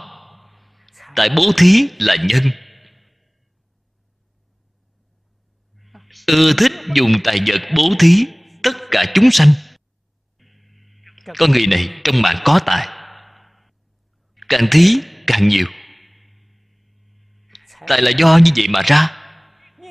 Tại bố thí là nhân. Ưa thích dùng tài vật bố thí tất cả chúng sanh. Con người này trong mạng có tài. Càng thí, càng nhiều tài là do như vậy mà ra.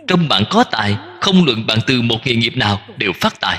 Trong bạn có tài, không luận bạn từ một nghề nghiệp nào đều phát tài.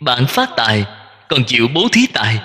Bạn phát tài, còn chịu bố thí tài.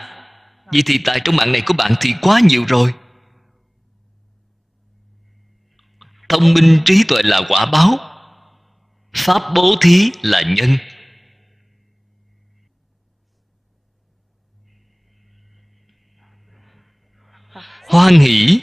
Vậy thì tài trong mạng này của bạn thì quá nhiều rồi. Thông minh trí tuệ là quả báo. Pháp bố thí là nhân. Hoan hỷ.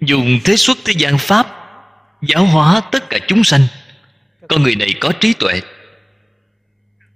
Dùng thế xuất thế gian pháp, giáo hóa tất cả chúng sanh. Con người này có trí tuệ,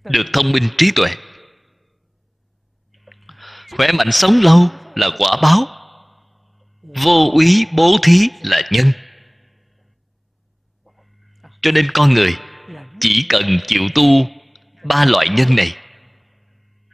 được thông minh trí tuệ. Khỏe mạnh sống lâu là quả báo, vô úy bố thí là nhân. Cho nên con người chỉ cần chịu tu ba loại nhân này,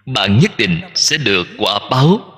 bạn nhất định sẽ được quả báo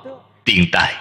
tiền tài,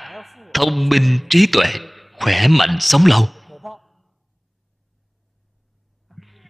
thông minh, trí tuệ, khỏe mạnh, sống lâu.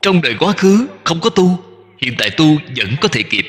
Trong đời quá khứ không có tu, hiện tại tu vẫn có thể kịp.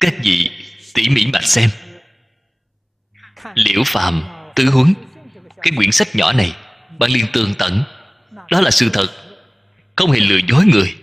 Các vị tỉ mỉ mà xem. Liễu phàm tứ huấn. Cái quyển sách nhỏ này bạn liên tường tận. Đó là sự thật, không hề lừa dối người.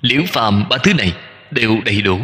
Liễu phàm ba thứ này đều đầy đủ.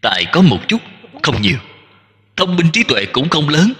Tài có một chút không nhiều, thông minh trí tuệ cũng không lớn.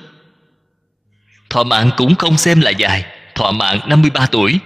Thọ mạng cũng không xem là dài, thọ mạng 53 tuổi.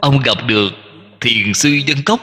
Ông gặp được thiền sư dân cốc.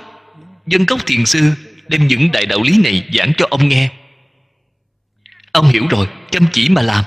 Dân cốc thiền sư đem những đại đạo lý này giảng cho ông nghe. Ông hiểu rồi, chăm chỉ mà làm.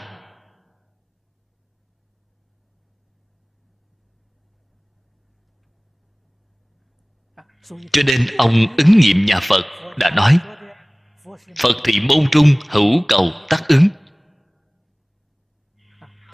Cho nên ông ứng nghiệm nhà phật, đã nói, phật thị môn trung, hữu cầu tác ứng.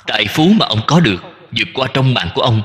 Tài phú mà ông có được, vượt qua trong mạng của ông.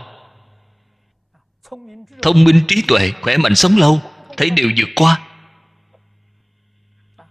Thông minh trí tuệ, khỏe mạnh sống lâu, thấy đều vượt qua.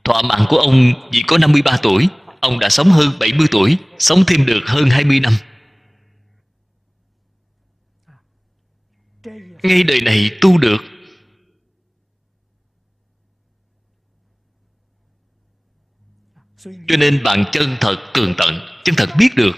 Thọ mạng của ông chỉ có 53 tuổi, ông đã sống hơn 70 tuổi, sống thêm được hơn 20 năm. Ngay đời này tu được cho nên bạn chân thật tường tận, chân thật biết được.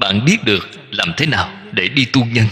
Bạn biết được làm thế nào để đi tu nhân.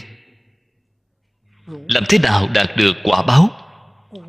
Làm thế nào đạt được quả báo.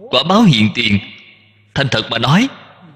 Quả báo hiện tiền. Thành thật mà nói,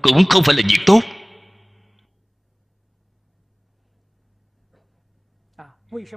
cũng không phải là việc tốt.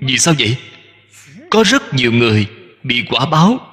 Vì sao vậy? Có rất nhiều người bị quả báo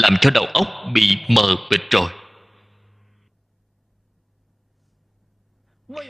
làm cho đầu óc bị mờ mịt rồi.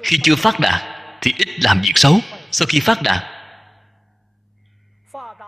Khi chưa phát đạt, thì ít làm việc xấu. Sau khi phát đạt,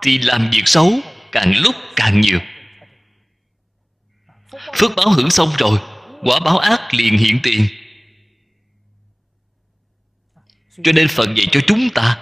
thì làm việc xấu càng lúc càng nhiều. Phước báo hưởng xong rồi, quả báo ác liền hiện tiền. Cho nên phần dạy cho chúng ta,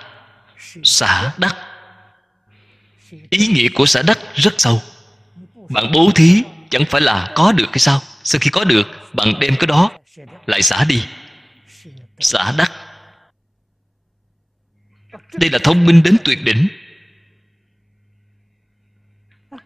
xả đắc. Ý nghĩa của xả đắc rất sâu bạn bố thí chẳng phải là có được cái sao? Sau khi có được, bạn đem cái đó lại xả đi. Xả đắc đây là thông minh đến tuyệt đỉnh.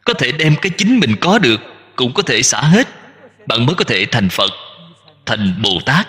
Có thể đem cái chính mình có được cũng có thể xả hết. Bạn mới có thể thành phật, thành bồ tát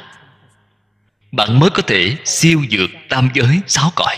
bạn mới có thể siêu dược tam giới, sáu cõi.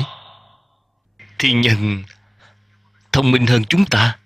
Thiên nhân thông minh hơn chúng ta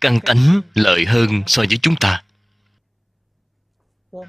căn tánh lợi hơn so với chúng ta.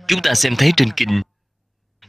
Chúng ta xem thấy trên kinh,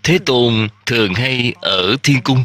thế tôn thường hay ở thiên cung,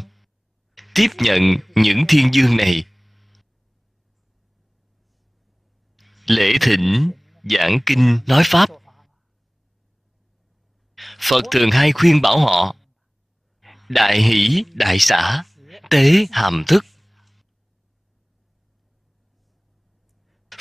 tiếp nhận những thiên dương này. Lễ thỉnh, giảng kinh, nói pháp. Phật thường hay khuyên bảo họ, đại hỷ, đại xã, tế hàm thức.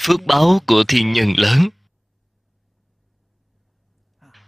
Phước báo của thiên nhân lớn.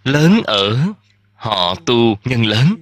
Lớn ở họ tu nhân lớn.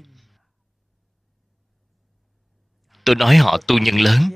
Tôi nói họ tu nhân lớn.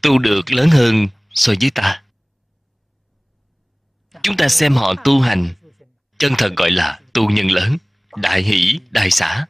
Tu được lớn hơn so với ta. Chúng ta xem họ tu hành. Chân thật gọi là tu nhân lớn. Đại hỷ, đại xã.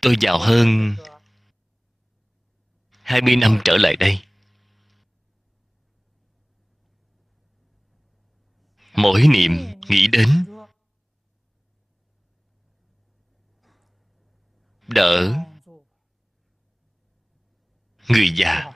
Tôi giàu hơn. 20 năm trở lại đây. Mỗi niệm nghĩ đến. Đỡ người già.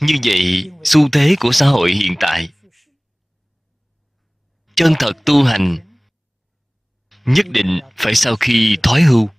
Như vậy, xu thế của xã hội hiện tại, chân thật tu hành nhất định phải sau khi thoái hưu.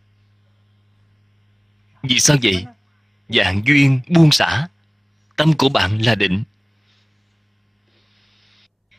Vì sao vậy? Dạng duyên buông xả. Tâm của bạn là định.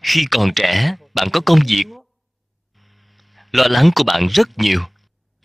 Khi còn trẻ, bạn có công việc. Lo lắng của bạn rất nhiều.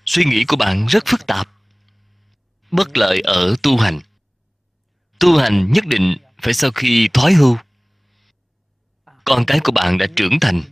Suy nghĩ của bạn rất phức tạp. Bất lợi ở tu hành. Tu hành nhất định phải sau khi thoái hưu. Con cái của bạn đã trưởng thành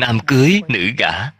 nam cưới nữ gả.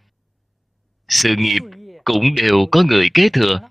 Sự nghiệp cũng đều có người kế thừa.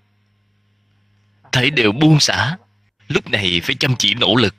Thấy đều buông xả, lúc này phải chăm chỉ nỗ lực.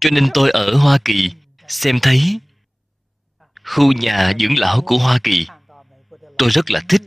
Cho nên tôi ở hoa kỳ, xem thấy khu nhà dưỡng lão của hoa kỳ, tôi rất là thích.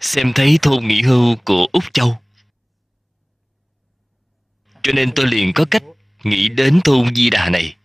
Xem thấy thôn nghỉ hưu của úc châu cho nên tôi liền có cách nghĩ đến thôn di đà này.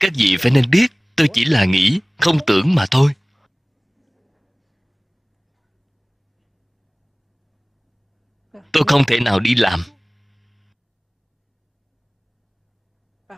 Các vị phải nên biết, tôi chỉ là nghĩ, không tưởng mà thôi. Tôi không thể nào đi làm.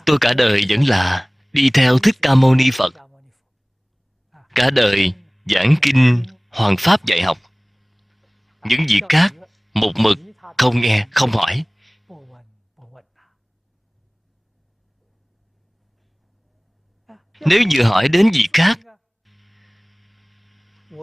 Tôi cả đời vẫn là đi theo thích ca mâu ni phật. Cả đời giảng kinh hoàng pháp dạy học. Những việc khác, một mực không nghe, không hỏi. Nếu như hỏi đến gì khác,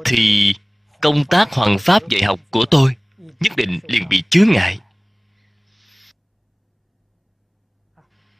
thì công tác hoàng pháp dạy học của tôi nhất định liền bị chướng ngại.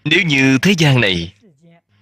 Nếu như thế gian này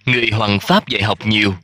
người hoàng pháp dạy học nhiều,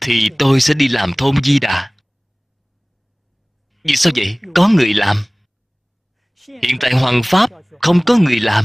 thì tôi sẽ đi làm thôn di đà. Vì sao vậy? Có người làm. Hiện tại hoàng pháp không có người làm.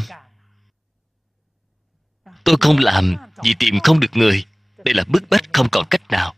Tôi không làm vì tìm không được người, đây là bức bách không còn cách nào.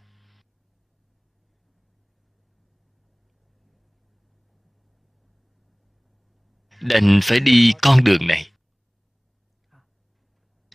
Đành phải đi con đường này.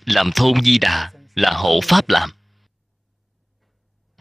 Làm thôn di đà là hộ pháp làm.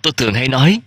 Tôi thường hay nói,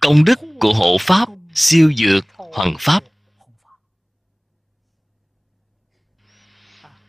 công đức của hộ pháp siêu dược hoàng pháp.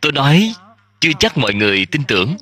Tôi nói, chưa chắc mọi người tin tưởng.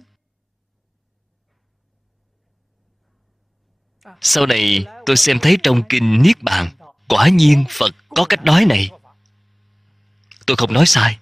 Sau này tôi xem thấy trong kinh niết bàn, quả nhiên phật có cách nói này. Tôi không nói sai.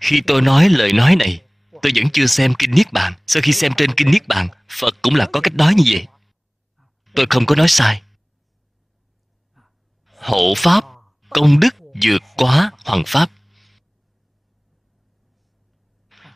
Khi tôi nói lời nói này, tôi vẫn chưa xem kinh niết bàn. Sau khi xem trên kinh niết bàn, phật cũng là có cách nói như vậy. Tôi không có nói sai. Hộ pháp, công đức vượt quá hoàng pháp.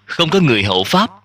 Không có người hộ pháp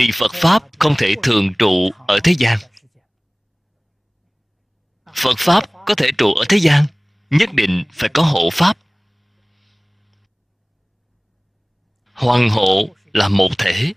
thì phật pháp không thể thường trụ ở thế gian. Phật pháp có thể trụ ở thế gian, nhất định phải có hộ pháp. Hoàng hộ là một thể.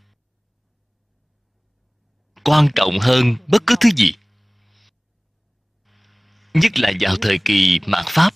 Quan trọng hơn bất cứ thứ gì. Nhất là vào thời kỳ mạt pháp.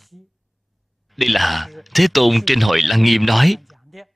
Đây là thế tôn trên hội lăng nghiêm nói,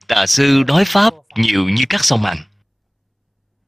tà sư nói pháp nhiều như các sông mạnh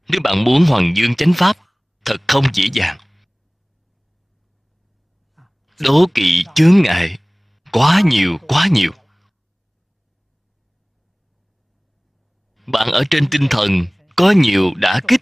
nếu bạn muốn hoàng dương chánh pháp, thật không dễ dàng. Đố kỵ chướng ngại quá nhiều quá nhiều. Bạn ở trên tinh thần, có nhiều đả kích.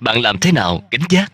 Bạn làm thế nào cảnh giác?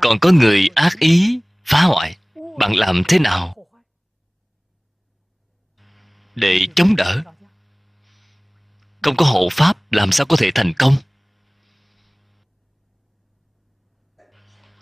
Còn có người ác ý phá hoại, bạn làm thế nào để chống đỡ. Không có hộ pháp, làm sao có thể thành công?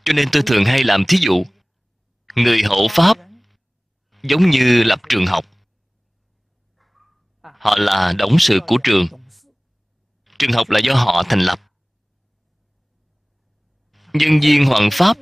Cho nên tôi thường hay làm thí dụ, người hộ pháp giống như lập trường học. Họ là đóng sự của trường. Trường học là do họ thành lập. Nhân viên hoàng pháp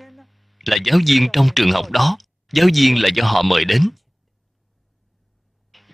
là giáo viên trong trường học đó, giáo viên là do họ mời đến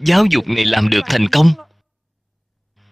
giáo dục này làm được thành công.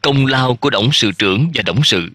Công lao của đồng sự trưởng và đồng sự.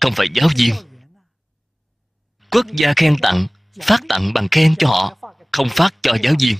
Không phải giáo viên. Quốc gia khen tặng, phát tặng bằng khen cho họ, không phát cho giáo viên.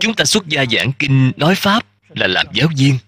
Chúng ta xuất gia giảng kinh nói pháp là làm giáo viên.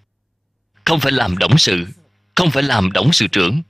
Không phải làm đồng sự, không phải làm đồng sự trưởng.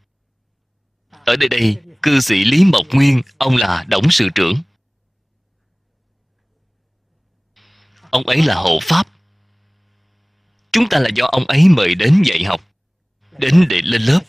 Ở đây đây cư sĩ lý mộc nguyên, ông là tổng sự trưởng. Ông ấy là hộ pháp. Chúng ta là do ông ấy mời đến dạy học, đến để lên lớp.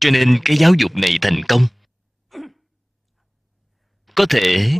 Cho nên cái giáo dục này thành công. Có thể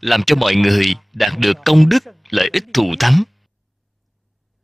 làm cho mọi người đạt được công đức, lợi ích thù thắng.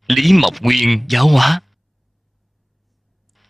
Lý mộc nguyên giáo hóa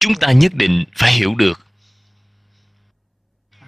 chúng ta nhất định phải hiểu được.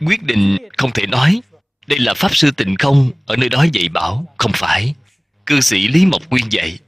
Quyết định không thể nói, đây là pháp sư tịnh không ở nơi đó dạy bảo, không phải. Cư sĩ lý mộc nguyên dạy.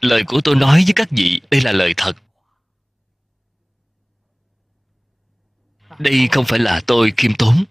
Lời của tôi nói với các vị, đây là lời thật. Đây không phải là tôi khiêm tốn.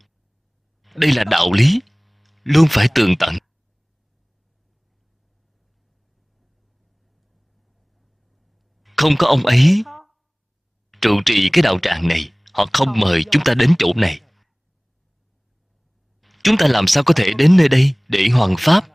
Đây là đạo lý, luôn phải tường tận. Không có ông ấy. Trụ trì cái đạo tràng này, họ không mời chúng ta đến chỗ này. Chúng ta làm sao có thể đến nơi đây để hoàn pháp?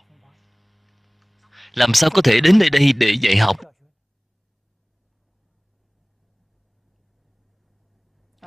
Làm sao có thể đến nơi đây để dạy học?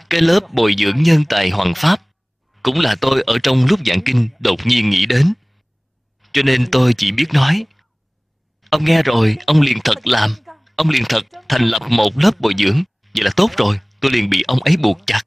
Cái lớp bồi dưỡng nhân tài hoàng pháp cũng là tôi ở trong lúc giảng kinh đột nhiên nghĩ đến. Cho nên tôi chỉ biết nói, ông nghe rồi, ông liền thật làm ông liền thật thành lập một lớp bồi dưỡng. Vậy là tốt rồi, tôi liền bị ông ấy buộc chặt.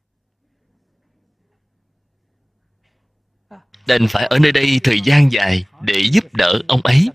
Đành phải ở nơi đây thời gian dài để giúp đỡ ông ấy.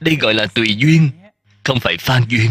Đây gọi là tùy duyên, không phải phan duyên.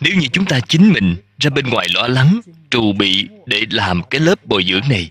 Nếu như chúng ta chính mình ra bên ngoài lo lắng, trù bị để làm cái lớp bồi dưỡng này,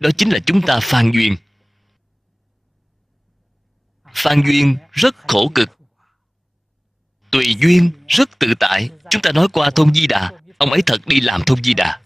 đó chính là chúng ta phan duyên. Phan duyên rất khổ cực tùy duyên, rất tự tại. Chúng ta nói qua thôn di đà. Ông ấy thật đi làm thôn di đà.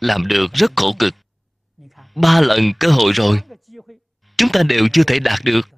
Làm được rất khổ cực. Ba lần cơ hội rồi. Chúng ta đều chưa thể đạt được.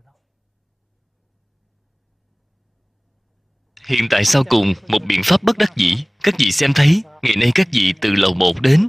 Hiện tại sau cùng, một biện pháp bất đắc dĩ. Các vị xem thấy, ngày nay các vị từ lầu một đến.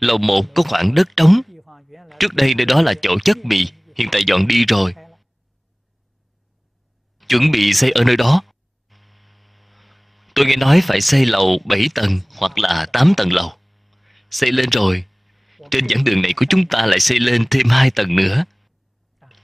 Lầu một có khoảng đất trống. Trước đây nơi đó là chỗ chất mì. Hiện tại dọn đi rồi chuẩn bị xây ở nơi đó. Tôi nghe nói phải xây lầu 7 tầng hoặc là 8 tầng lầu. Xây lên rồi. Trên giảng đường này của chúng ta lại xây lên thêm hai tầng nữa.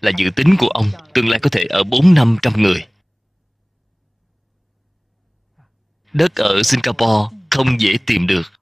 Là dự tính của ông, tương lai có thể ở bốn năm trăm người. Đất ở singapore không dễ tìm được.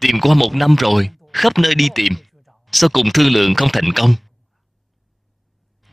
Tìm qua một năm rồi, khắp nơi đi tìm. Sau cùng thương lượng không thành công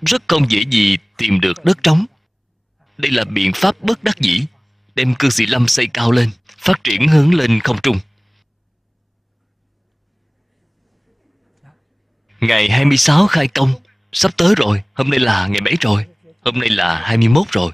rất không dễ gì tìm được đất trống. Đây là biện pháp bất đắc dĩ, đem cư sĩ lâm xây cao lên, phát triển hướng lên không trung. Ngày 26 khai công, Sắp tới rồi, Hôm nay là ngày mấy rồi, Hôm nay là 21 rồi.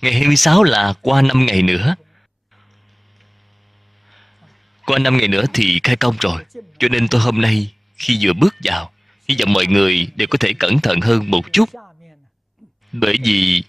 Ngày 26 là qua 5 ngày nữa. Qua 5 ngày nữa thì khai công rồi, Cho nên tôi hôm nay Khi vừa bước vào Hy vọng mọi người đều có thể cẩn thận hơn một chút. Bởi vì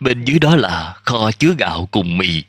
Bên dưới đó là kho chứa gạo cùng mì.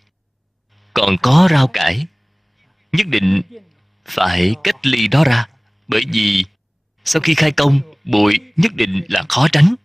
Còn có rau cải. Nhất định phải cách ly đó ra. Bởi vì sau khi khai công, bụi nhất định là khó tránh.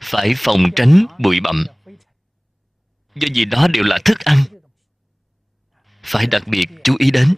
Phải phòng tránh bụi bặm. Do vì đó đều là thức ăn. Phải đặc biệt chú ý đến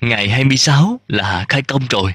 ngày 26 là khai công rồi.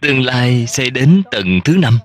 Tương lai sẽ đến tầng thứ năm.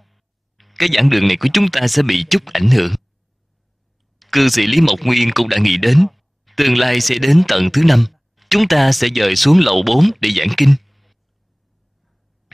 Cái giảng đường này của chúng ta sẽ bị chút ảnh hưởng. Cư sĩ lý mộc nguyên cũng đã nghĩ đến, tương lai sẽ đến tầng thứ năm. Chúng ta sẽ dời xuống lầu 4 để giảng kinh.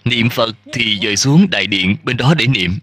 Niệm phật thì dời xuống đại điện bên đó để niệm.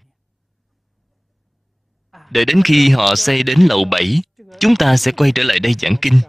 Đợi đến khi họ xây đến lầu 7 chúng ta sẽ quay trở lại đây giảng kinh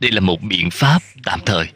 đây là một biện pháp tạm thời.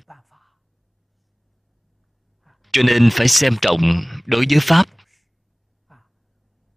Cho nên phải xem trọng đối với pháp.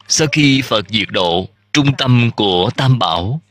Sau khi phật diệt độ trung tâm của tam bảo,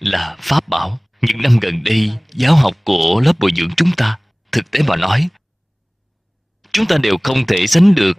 là pháp bảo, những năm gần đây, giáo học của lớp bồi dưỡng chúng ta, thực tế mà nói chúng ta đều không thể sánh được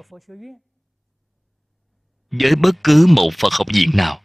với bất cứ một phật học viện nào.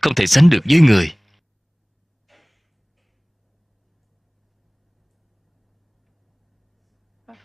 Không thể sánh được với người.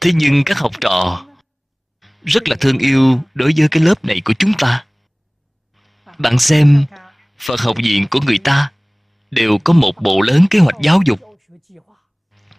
Thế nhưng các học trò rất là thương yêu đối với cái lớp này của chúng ta. Bạn xem, phật học viện của người ta đều có một bộ lớn kế hoạch giáo dục.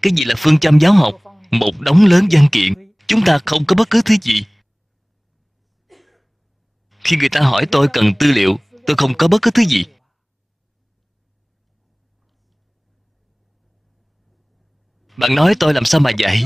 Cái gì là phương châm giáo học? Một đống lớn văn kiện. Chúng ta không có bất cứ thứ gì. Khi người ta hỏi tôi cần tư liệu, tôi không có bất cứ thứ gì. Bạn nói tôi làm sao mà dạy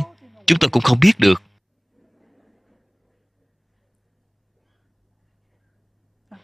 chúng tôi cũng không biết được.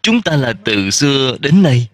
Chúng ta là từ xưa đến nay,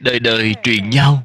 đời đời truyền nhau.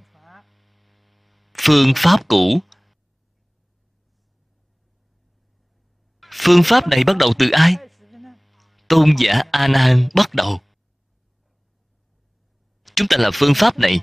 Phương pháp cũ phương pháp này bắt đầu từ ai? Tôn giả a nan bắt đầu. Chúng ta là phương pháp này.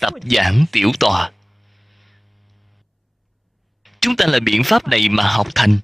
Tập giảng tiểu tòa. Chúng ta là biện pháp này mà học thành.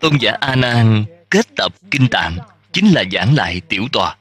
Tôn giả a nan kết tập kinh tạng chính là giảng lại tiểu tòa.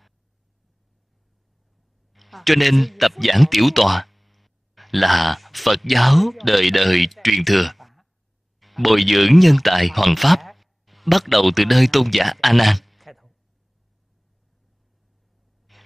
Cho nên tập giảng tiểu tòa là phật giáo đời đời truyền thừa. Bồi dưỡng nhân tài hoàng pháp, bắt đầu từ nơi tôn giả a nan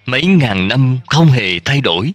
mấy ngàn năm không hề thay đổi.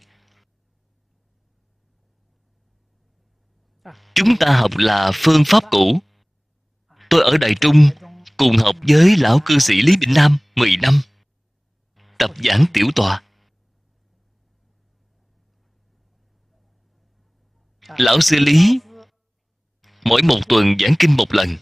Chúng ta học là phương pháp cũ. Tôi ở đài trung, cùng học với lão cư sĩ lý bình nam 10 năm. Tập giảng tiểu tòa. Lão sư lý, mỗi một tuần giảng kinh một lần.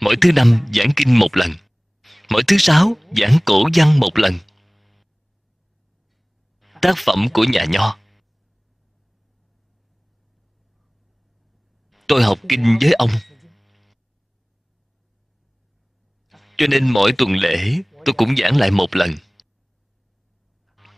Mỗi thứ năm giảng kinh một lần. Mỗi thứ sáu giảng cổ văn một lần. Tác phẩm của nhà nho. Tôi học kinh với ông. Cho nên mỗi tuần lễ tôi cũng giảng lại một lần.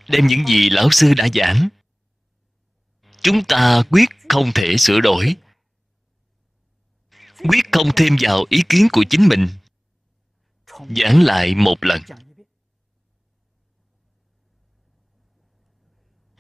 Đem những gì lão sư đã giảng chúng ta quyết không thể sửa đổi. Quyết không thêm vào ý kiến của chính mình. Giảng lại một lần.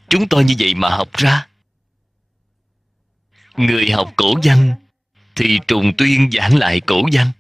Chúng tôi như vậy mà học ra. Người học cổ văn thì trùng tuyên giảng lại cổ văn.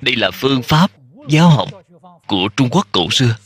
Đây là phương pháp giáo học của trung quốc cổ xưa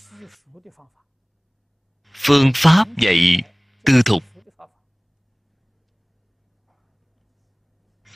phương pháp dạy tư thục.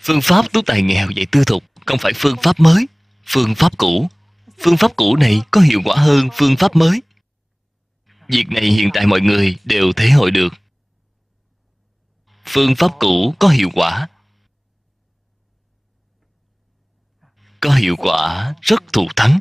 Phương pháp tú tài nghèo dạy tư thục không phải phương pháp mới, phương pháp cũ. Phương pháp cũ này có hiệu quả hơn phương pháp mới. Việc này hiện tại mọi người đều thể hội được. Phương pháp cũ có hiệu quả. Có hiệu quả rất thù thắng.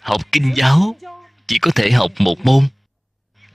Học kinh giáo chỉ có thể học một môn,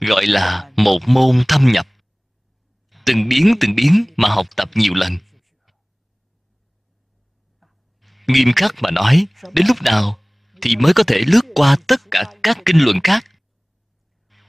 gọi là một môn thâm nhập. Từng biến từng biến mà học tập nhiều lần. Nghiêm khắc mà nói, đến lúc nào thì mới có thể lướt qua tất cả các kinh luận khác.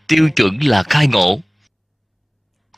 Tiêu chuẩn là khai ngộ.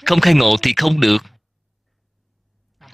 Không khai ngộ thì không được.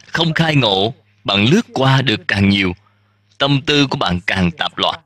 Không khai ngộ bạn lướt qua được càng nhiều, tâm tư của bạn càng tạp loạn.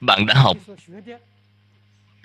Bạn đã học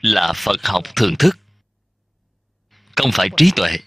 là phật học thường thức, không phải trí tuệ.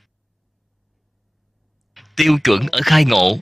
Tiêu chuẩn ở khai ngộ.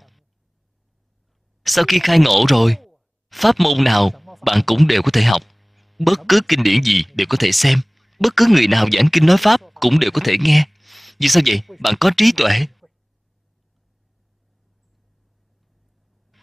Sau khi khai ngộ rồi, pháp môn nào bạn cũng đều có thể học. Bất cứ kinh điển gì đều có thể xem. Bất cứ người nào giảng kinh nói pháp cũng đều có thể nghe. Vì sao vậy, bạn có trí tuệ.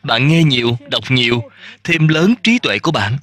Bạn nghe nhiều, đọc nhiều, thêm lớn trí tuệ của bạn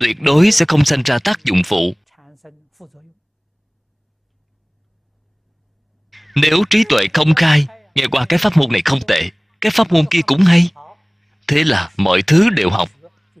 tuyệt đối sẽ không sanh ra tác dụng phụ. Nếu trí tuệ không khai, nghe qua cái pháp môn này không tệ, cái pháp môn kia cũng hay. Thế là mọi thứ đều học,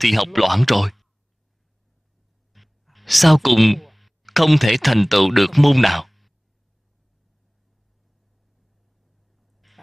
thì học loạn rồi. Sau cùng, không thể thành tựu được môn nào.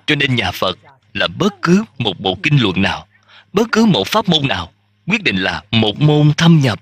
Cho nên nhà phật là bất cứ một bộ kinh luận nào, bất cứ một pháp môn nào quyết định là một môn thâm nhập.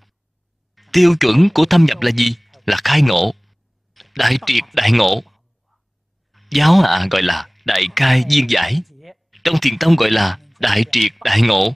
Tiêu chuẩn của thâm nhập là gì? Là khai ngộ. Đại triệt, đại ngộ. Giáo hạ gọi là đại khai viên giải. Trong thiền tông gọi là đại triệt, đại ngộ.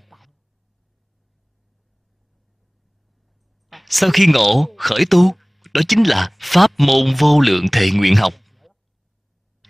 Sau khi ngộ, khởi tu, đó chính là pháp môn vô lượng thệ nguyện học.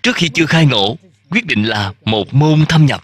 Trước khi chưa khai ngộ, quyết định là một môn thâm nhập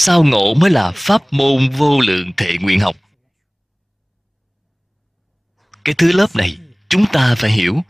sao ngộ mới là pháp môn vô lượng thệ nguyện học? Cái thứ lớp này chúng ta phải hiểu.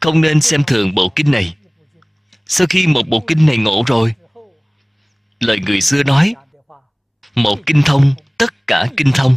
Không nên xem thường bộ kinh này. Sau khi một bộ kinh này ngộ rồi, lời người xưa nói, một kinh thông, tất cả kinh thông.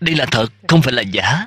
Đây là thật, không phải là giả.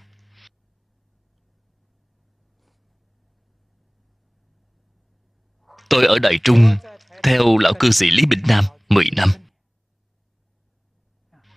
Tôi ở đại trung, theo lão cư sĩ lý bình nam 10 năm.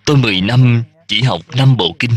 Tôi 10 năm chỉ học năm bộ kinh.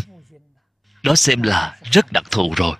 Đó xem là rất đặc thù rồi.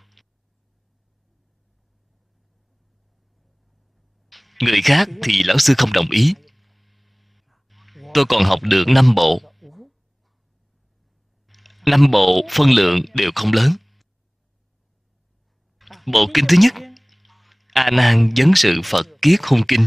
Người khác thì lão sư không đồng ý. Tôi còn học được năm bộ. Năm bộ phân lượng đều không lớn. Bộ kinh thứ nhất a nan vấn sự phật kiết hung kinh.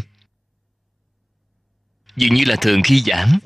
Dường như là thường khi giảng.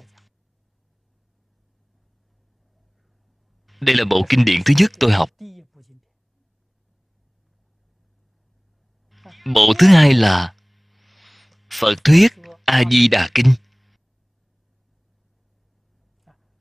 Đây là bộ kinh điển thứ nhất tôi học. Bộ thứ hai là phật thuyết a di đà kinh.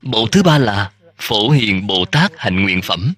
Bộ thứ ba là phổ hiền bồ tát hạnh nguyện phẩm.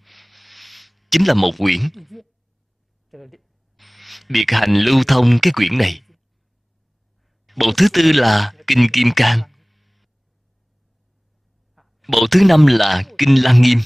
Chính là một quyển biệt hành lưu thông cái quyển này. Bộ thứ tư là kinh kim cang. Bộ thứ năm là kinh lăng nghiêm.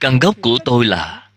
Căn gốc của tôi là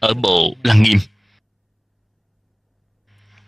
ở bộ lăng nghiêm.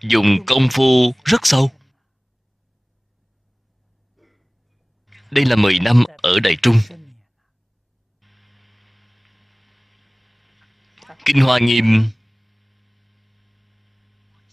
Dùng công phu rất sâu. Đây là 10 năm ở Đại Trung. Kinh Hoa Nghiêm.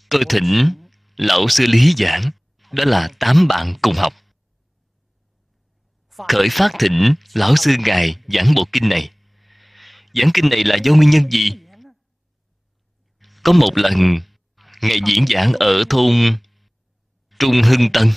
Tôi thỉnh Lão Sư Lý giảng Đó là tám bạn cùng học. Khởi phát thỉnh Lão Sư Ngài giảng bộ kinh này. Giảng kinh này là do nguyên nhân gì? Có một lần, Ngài diễn giảng ở thôn Trung Hưng Tân.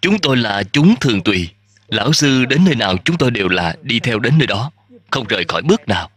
Chúng tôi là chúng thường tùy. Lão sư đến nơi nào chúng tôi đều là đi theo đến nơi đó. Không rời khỏi bước nào.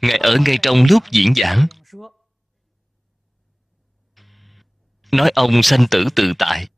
Ngài ở ngay trong lúc diễn giảng. Nói ông sanh tử tự tại.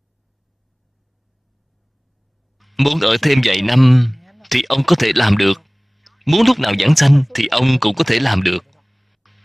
Muốn ở thêm vài năm Thì ông có thể làm được. Muốn lúc nào giảng sanh Thì ông cũng có thể làm được.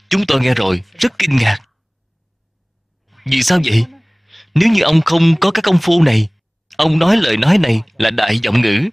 Chúng tôi nghe rồi, rất kinh ngạc. Vì sao vậy? Nếu như ông không có cái công phu này, Ông nói lời nói này là đại giọng ngữ.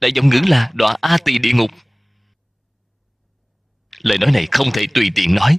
Đại giọng ngữ là đọa A tỳ địa ngục. Lời nói này không thể tùy tiện nói.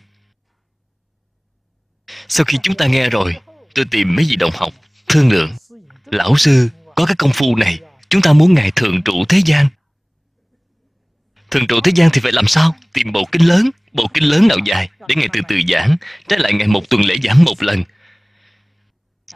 Sau khi chúng ta nghe rồi, Tôi tìm mấy vị đồng học, Thương lượng. Lão sư, có cái công phu này, chúng ta muốn ngài thường trụ thế gian. Thường trụ thế gian thì phải làm sao? Tìm bộ kinh lớn bộ kinh lớn nào dài, để ngài từ từ giảng, trái lại ngày một tuần lễ giảng một lần.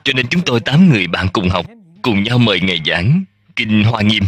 Cho nên chúng tôi tám người bạn cùng học, cùng nhau mời ngài giảng kinh hoa nghiêm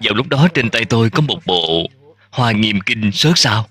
vào lúc đó trên tay tôi có một bộ hoa nghiêm kinh sớt sao.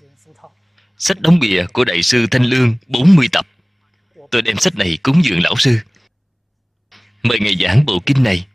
Sách đóng bìa của đại sư thanh lương 40 tập. Tôi đem sách này cúng dường lão sư. Mời ngài giảng bộ kinh này.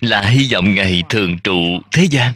Là hy vọng ngài thường trụ thế gian.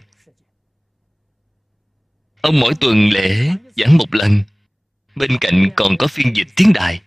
Ông mỗi tuần lễ giảng một lần. Bên cạnh còn có phiên dịch tiếng đài.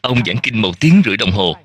Ông giảng kinh một tiếng rưỡi đồng hồ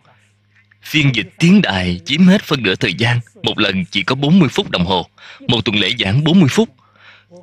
phiên dịch tiếng đài chiếm hết phân nửa thời gian, một lần chỉ có 40 phút đồng hồ, một tuần lễ giảng 40 phút.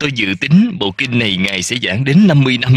Tôi dự tính bộ kinh này ngài sẽ giảng đến 50 năm.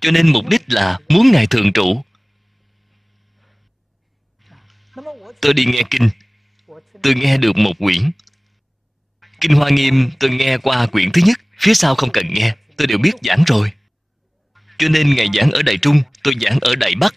Cho nên mục đích là muốn ngài thường trụ. Tôi đi nghe kinh. Tôi nghe được một quyển. Kinh hoa nghiêm tôi nghe qua quyển thứ nhất, phía sau không cần nghe tôi đều biết giảng rồi. Cho nên ngày giảng ở đài trung, tôi giảng ở đài bắc.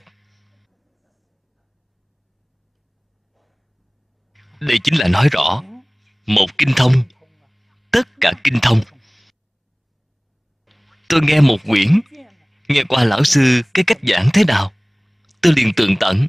Đây chính là nói rõ, một kinh thông, tất cả kinh thông. Tôi nghe một quyển, nghe qua lão sư cái cách giảng thế nào, tôi liền tường tận.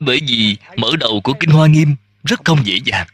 Bởi vì mở đầu của kinh hoa nghiêm rất không dễ dàng.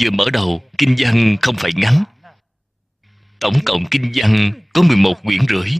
Vừa mở đầu, kinh văn không phải ngắn tổng cộng kinh văn có 11 quyển rưỡi.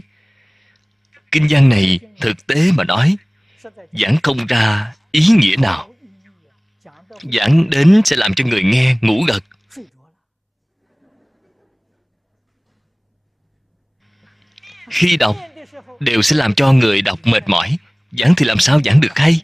Kinh văn này thực tế mà nói, giảng không ra ý nghĩa nào. Giảng đến sẽ làm cho người nghe ngủ gật. Khi đọc, đều sẽ làm cho người đọc mệt mỏi. Giảng thì làm sao giảng được hay?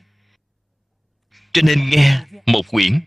Cho nên nghe một quyển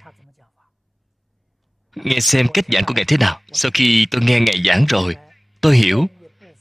nghe xem cách giảng của ngài thế nào. Sau khi tôi nghe ngài giảng rồi, tôi hiểu.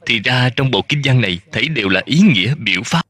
Thì ra trong bộ kinh văn này thấy đều là ý nghĩa biểu pháp.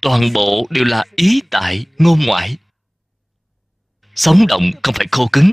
Toàn bộ đều là ý tại ngôn ngoại. Sống động không phải khô cứng.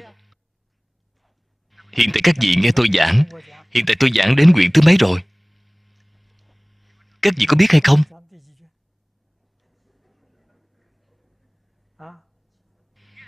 Hiện tại các vị nghe tôi giảng. Hiện tại tôi giảng đến quyển thứ mấy rồi? Các vị có biết hay không?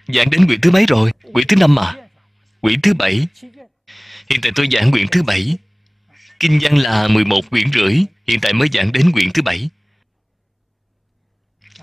Giảng đến quyển thứ mấy rồi? Quyển thứ năm mà quyển thứ bảy. Hiện tại tôi giảng quyển thứ bảy. Kinh văn là 11 quyển rưỡi. Hiện tại mới giảng đến quyển thứ bảy.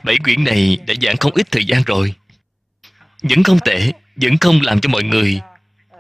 Bảy quyển này đã giảng không ít thời gian rồi. Vẫn không tệ, vẫn không làm cho mọi người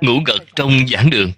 ngủ gật trong giảng đường.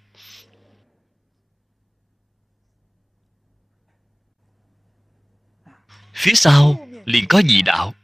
Phía sau liền có dị đạo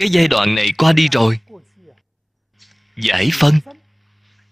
cái giai đoạn này qua đi rồi. Giải phân.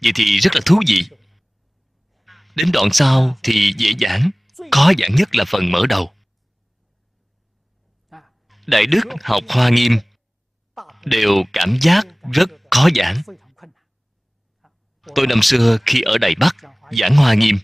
Vậy thì rất là thú vị. Đến đoạn sau thì dễ dàng, khó giảng nhất là phần mở đầu. Đại đức học hoa nghiêm đều cảm giác rất khó giảng. Tôi năm xưa khi ở đài bắc giảng hoa nghiêm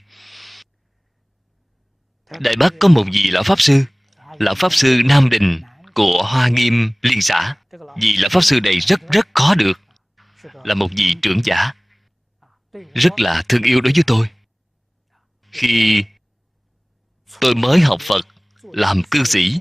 đại bắc có một vị lão pháp sư, lão pháp sư nam đình của hoa nghiêm liên xã. Vì lão pháp sư này rất rất khó được. Là một vị trưởng giả. Rất là thương yêu đối với tôi. Khi tôi mới học phật, làm cư sĩ,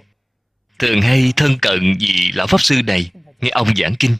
thường hay thân cận vì lão pháp sư này, nghe ông giảng kinh.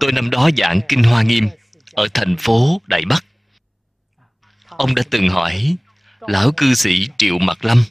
Tôi năm đó giảng kinh hoa nghiêm ở thành phố đại bắc. Ông đã từng hỏi, lão cư sĩ triệu mặt lâm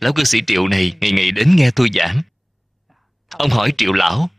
lão cư sĩ triệu này ngày ngày đến nghe tôi giảng. Ông hỏi triệu lão,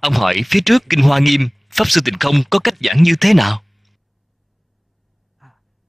ông hỏi phía trước kinh hoa nghiêm, pháp sư tình không có cách giảng như thế nào?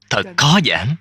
Thật khó giảng.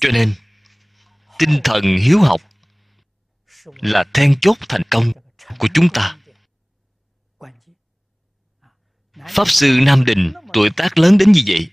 Cho nên, tinh thần hiếu học là then chốt thành công của chúng ta. Pháp sư nam đình tuổi tác lớn đến như vậy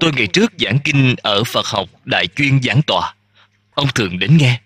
tôi ngày trước giảng kinh ở phật học đại chuyên giảng tòa. Ông thường đến nghe.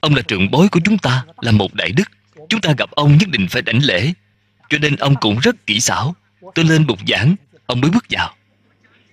Ông là trưởng bối của chúng ta, là một đại đức. Chúng ta gặp ông nhất định phải đảnh lễ. Cho nên ông cũng rất kỹ xảo. Tôi lên bục giảng, ông mới bước vào.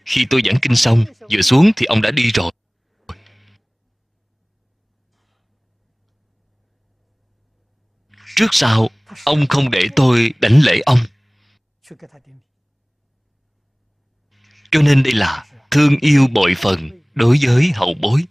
Khi tôi giảng kinh xong, vừa xuống thì ông đã đi rồi. Trước sau, ông không để tôi đánh lễ ông cho nên đây là thương yêu bội phần đối với hậu bối.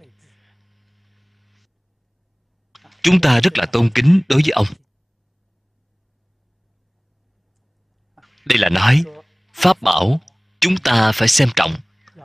Chúng ta rất là tôn kính đối với ông. Đây là nói, pháp bảo chúng ta phải xem trọng,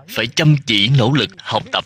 phải chăm chỉ nỗ lực học tập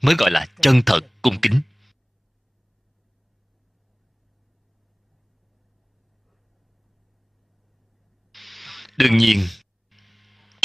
mới gọi là chân thật cung kính. Đương nhiên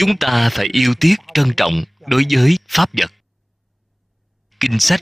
chúng ta phải yêu tiếc, trân trọng đối với pháp vật kinh sách.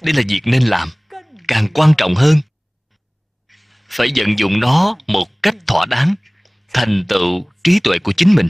Đây là việc nên làm, càng quan trọng hơn. Phải vận dụng nó một cách thỏa đáng, thành tựu trí tuệ của chính mình.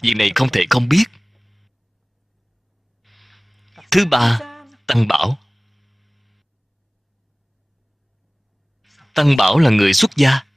Việc này không thể không biết. Thứ ba, tăng bảo. Tăng bảo là người xuất gia.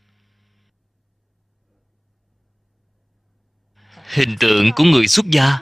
Hình tượng của người xuất gia.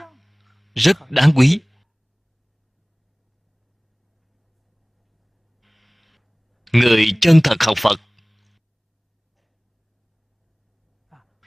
Rất đáng quý. Người chân thật học phật.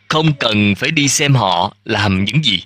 Không cần phải đi xem họ làm những gì.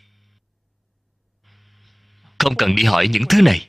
Không cần đi hỏi những thứ này.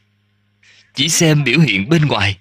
Chỉ xem biểu hiện bên ngoài.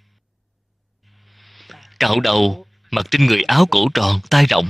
Cạo đầu, mặc trên người áo cổ tròn tay rộng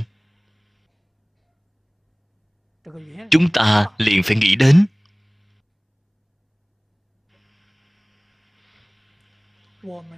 chúng ta liền phải nghĩ đến.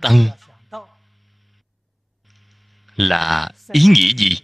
Tăng là ý nghĩa gì?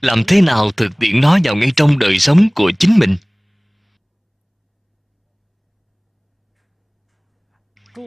Làm thế nào thực tiễn nó vào ngay trong đời sống của chính mình?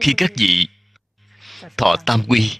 Khi các vị thọ tam quy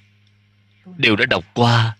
đều đã đọc qua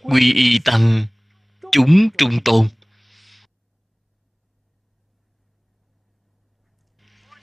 quy y tăng, chúng trung tôn.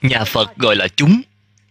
Nhà phật gọi là chúng,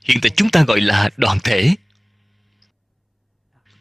hiện tại chúng ta gọi là đoàn thể.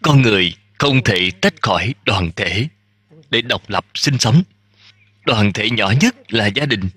Con người không thể tách khỏi đoàn thể. Để độc lập sinh sống, đoàn thể nhỏ nhất là gia đình.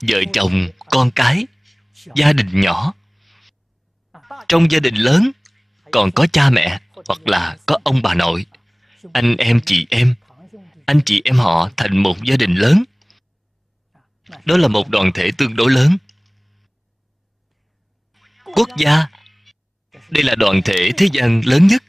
Vợ chồng, con cái, gia đình nhỏ trong gia đình lớn, còn có cha mẹ hoặc là có ông bà nội. Anh em chị em, anh chị em họ thành một gia đình lớn. Đó là một đoàn thể tương đối lớn. Quốc gia, đây là đoàn thể thế gian lớn nhất.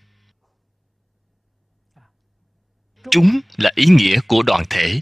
Chúng là ý nghĩa của đoàn thể.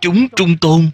Chúng trung tôn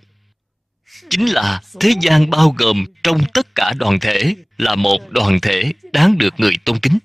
chính là thế gian bao gồm trong tất cả đoàn thể là một đoàn thể đáng được người tôn kính.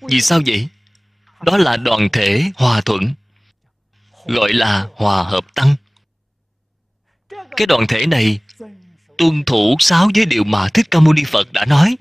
Vì sao vậy? Đó là đoàn thể hòa thuận, gọi là hòa hợp tăng. Cái đoàn thể này tuân thủ sáu giới điều mà thích ca mâu ni phật đã nói,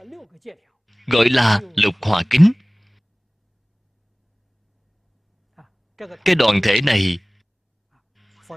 gọi là lục hòa kính. Cái đoàn thể này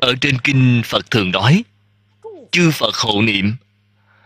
ở trên kinh phật thường nói, chư phật hộ niệm,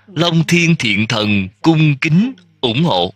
long thiên thiện thần cung kính ủng hộ.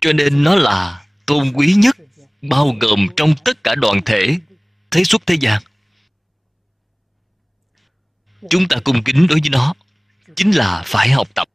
Cho nên nó là tôn quý nhất, bao gồm trong tất cả đoàn thể, thế xuất thế gian. Chúng ta cung kính đối với nó, chính là phải học tập.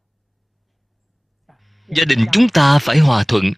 Gia đình chúng ta phải hòa thuận.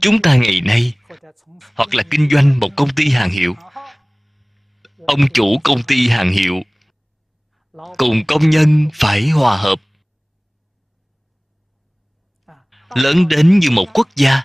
Chúng ta ngày nay, hoặc là kinh doanh một công ty hàng hiệu. Ông chủ công ty hàng hiệu. Cùng công nhân phải hòa hợp. Lớn đến như một quốc gia.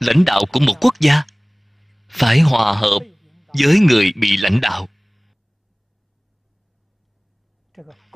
Lãnh đạo của một quốc gia phải hòa hợp với người bị lãnh đạo.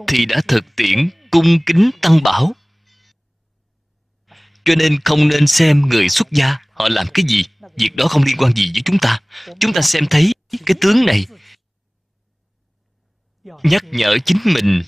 Thì đã thực tiễn cung kính tăng bảo cho nên không nên xem người xuất gia, họ làm cái gì, việc đó không liên quan gì với chúng ta. Chúng ta xem thấy cái tướng này nhắc nhở chính mình.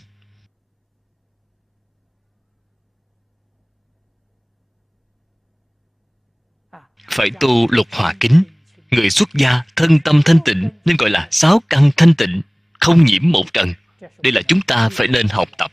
Phải tu lục hòa kính. Người xuất gia thân tâm thanh tịnh, nên gọi là sáu căn thanh tịnh, không nhiễm một trần đây là chúng ta phải nên học tập.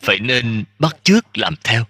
Phải nên bắt chước làm theo.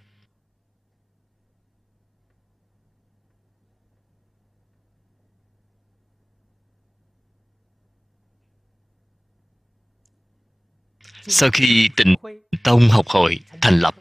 Sau khi tịnh tông học hội thành lập,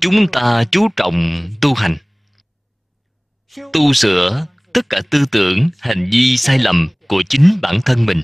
chúng ta chú trọng tu hành, tu sửa tất cả tư tưởng, hành vi sai lầm của chính bản thân mình.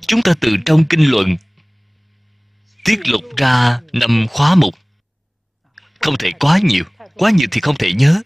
Chúng ta từ trong kinh luận tiết lục ra năm khóa mục. Không thể quá nhiều quá nhiều thì không thể nhớ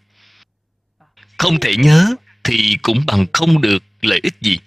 không thể nhớ thì cũng bằng không được lợi ích gì.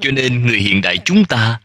Cho nên người hiện đại chúng ta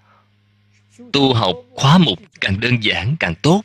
tu học khóa mục càng đơn giản càng tốt.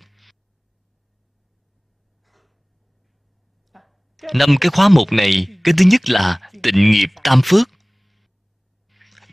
Năm cái khóa mục này, cái thứ nhất là tịnh nghiệp tam phước.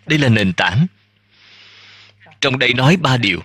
Đây là nền tảng. Trong đây nói ba điều.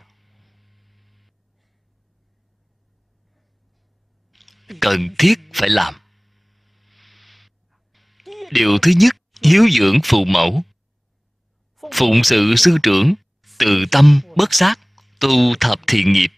Cần thiết phải làm điều thứ nhất, hiếu dưỡng phụ mẫu. Phụng sự sư trưởng, từ tâm bất sát, tu thập thiện nghiệp.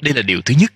Đây là điều thứ nhất.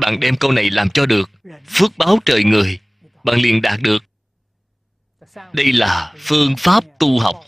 Bạn đem câu này làm cho được phước báo trời người, bạn liền đạt được. Đây là phương pháp tu học.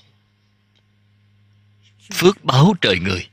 Phước báo trời người.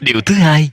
Điều thứ hai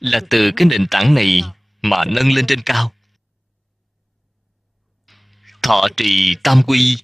là từ cái nền tảng này mà nâng lên trên cao. Thọ trì tam quy,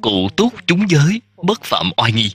cụ túc chúng giới, bất phạm oai nghi.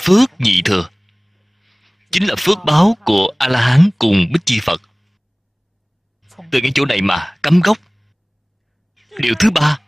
Phước nhị thừa. Chính là phước báo của a la hán cùng bích chi phật. Từ cái chỗ này mà cắm gốc. Điều thứ ba,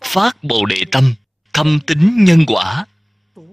phát bồ đề tâm, thâm tính nhân quả,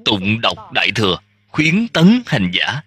tụng đọc đại thừa, khuyến tấn hành giả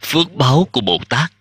phước báo của bồ tát.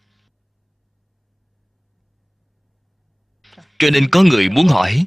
Cho nên có người muốn hỏi,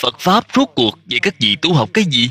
phật pháp rốt cuộc vậy các vị tu học cái gì?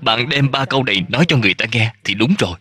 Bạn đem ba câu này nói cho người ta nghe thì đúng rồi.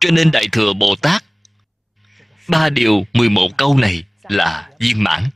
Cho nên đại thừa bồ tát, ba điều mười một câu này là viên mãn.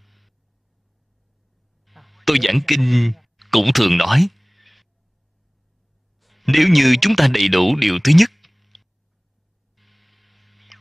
Tôi giảng kinh cũng thường nói nếu như chúng ta đầy đủ điều thứ nhất,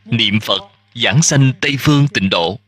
niệm phật giảng sanh tây phương tịnh độ,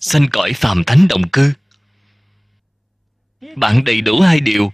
sanh cõi phàm thánh đồng cư. Bạn đầy đủ hai điều.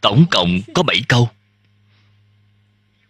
Tổng cộng có bảy câu.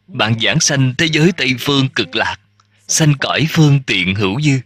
Bạn giảng sanh thế giới tây phương cực lạc, sanh cõi phương tiện hữu dư.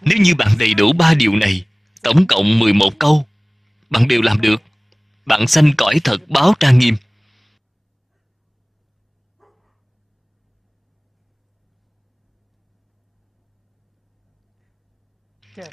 Nếu như bạn đầy đủ ba điều này, tổng cộng 11 câu, bạn đều làm được bạn sanh cõi thật báo trang nghiêm.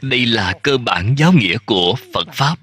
Đây là cơ bản giáo nghĩa của phật pháp.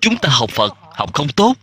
Chúng ta học phật, học không tốt.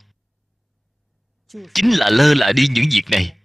Chính là lơ là đi những việc này.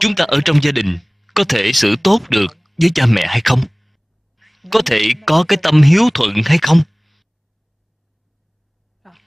Chúng ta ở trong gia đình có thể xử tốt được với cha mẹ hay không? Có thể có cái tâm hiếu thuận hay không?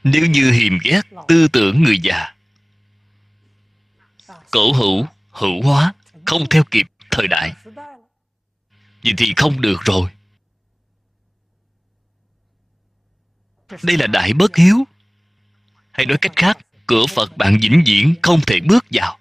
Nếu như hiềm ghét tư tưởng người già, cổ hữu hữu hóa, không theo kịp thời đại, vậy thì không được rồi. Đây là đại bất hiếu. Hay nói cách khác, cửa phật bạn vĩnh viễn không thể bước vào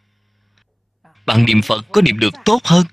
bạn niệm phật có niệm được tốt hơn?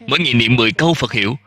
Mỗi ngày niệm 10 câu phật hiệu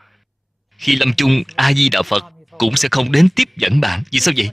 khi lâm chung a di đà phật cũng sẽ không đến tiếp dẫn bạn. Vì sao vậy?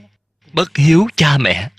Bất hiếu cha mẹ.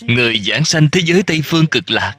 Người giảng sanh thế giới tây phương cực lạc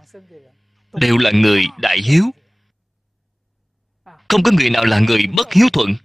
đều là người đại hiếu. Không có người nào là người bất hiếu thuận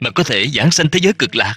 mà có thể giảng sanh thế giới cực lạc.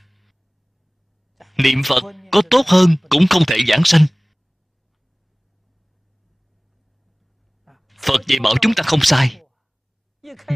Niệm phật có tốt hơn cũng không thể giảng sanh. phật dạy bảo chúng ta không sai.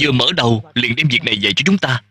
Vừa mở đầu, liền đem việc này dạy cho chúng ta.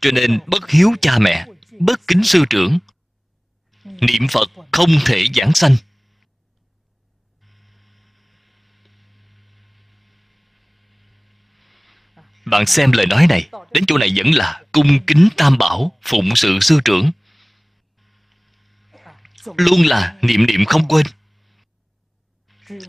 Cho nên bất hiếu cha mẹ, bất kính sư trưởng, niệm phật không thể giảng sanh. Bạn xem lời nói này, đến chỗ này vẫn là cung kính tam bảo, phụng sự sư trưởng luôn là niệm niệm không quên.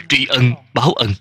Tri ân, báo ân.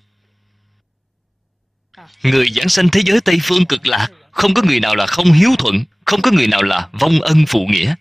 Người giảng sanh thế giới tây phương cực lạc, không có người nào là không hiếu thuận, không có người nào là vong ân phụ nghĩa.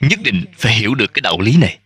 Nhất định phải hiểu được cái đạo lý này.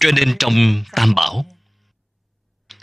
Cho nên trong tam bảo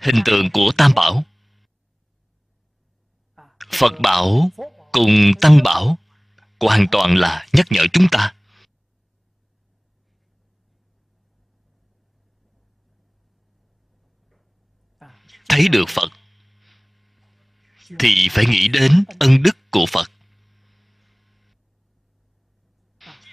hình tượng của tam bảo. Phật bảo cùng tăng bảo hoàn toàn là nhắc nhở chúng ta. Thấy được phật, thì phải nghĩ đến ân đức của phật.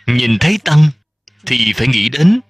Nhìn thấy tăng, thì phải nghĩ đến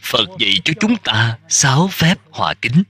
phật dạy cho chúng ta sáu phép hòa kính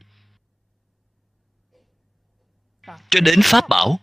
cho đến pháp bảo.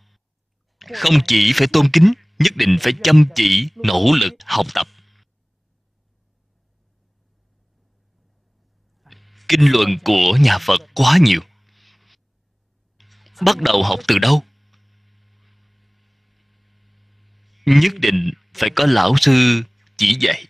Không chỉ phải tôn kính, nhất định phải chăm chỉ, nỗ lực, học tập. Kinh luận của nhà phật quá nhiều. Bắt đầu học từ đâu? Nhất định phải có lão sư chỉ dạy.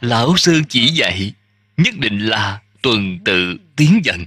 Lão sư chỉ dạy nhất định là tuần tự tiến dần.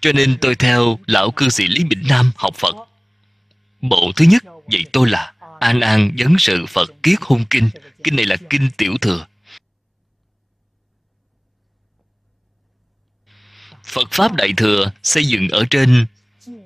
Cho nên tôi theo lão cư sĩ lý bình nam học phật. Bộ thứ nhất dạy tôi là an an vấn sự phật kiết hôn kinh. Kinh này là kinh tiểu thừa. Phật pháp đại thừa xây dựng ở trên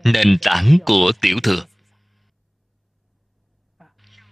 nền tảng của tiểu thừa.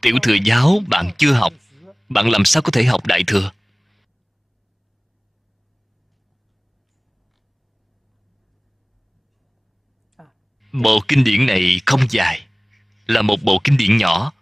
Tiểu thừa giáo bạn chưa học bạn làm sao có thể học đại thừa? Bộ kinh điển này không dài, là một bộ kinh điển nhỏ.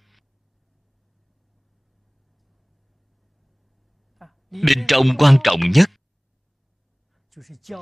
Bên trong quan trọng nhất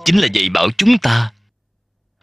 chính là dạy bảo chúng ta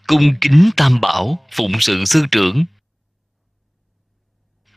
cung kính tam bảo phụng sự sư trưởng.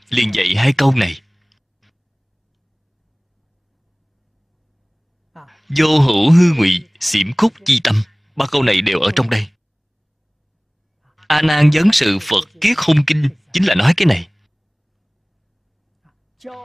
Liền dạy hai câu này. Vô hữu hư ngụy xiểm khúc chi tâm, ba câu này đều ở trong đây. A nan vấn sự phật kiết hung kinh, chính là nói cái này.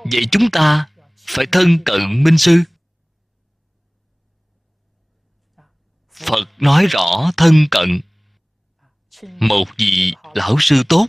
Vậy chúng ta phải thân cận minh sư. Phật nói rõ thân cận. Một vị lão sư tốt.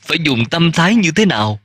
Phải dùng tâm thái như thế nào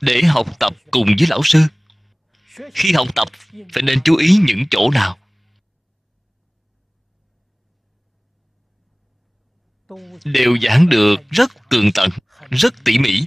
để học tập cùng với lão sư? Khi học tập, phải nên chú ý những chỗ nào? Đều giảng được rất tường tận, rất tỉ mỉ.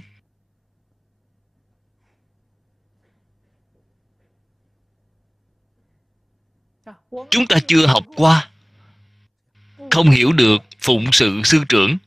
Chúng ta chưa học qua, không hiểu được phụng sự sư trưởng.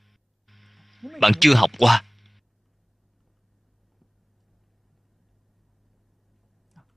Bạn chưa học qua.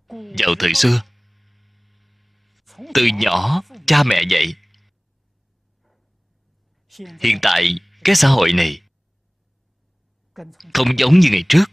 Vào thời xưa. Từ nhỏ, cha mẹ dạy hiện tại, cái xã hội này không giống như ngày trước.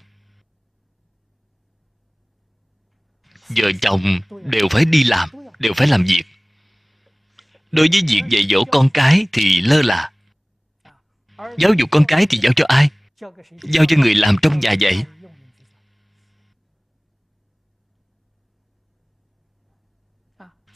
Vợ chồng đều phải đi làm, đều phải làm việc. Đối với việc dạy dỗ con cái thì lơ là. Giáo dục con cái thì giao cho ai? Giao cho người làm trong nhà dạy.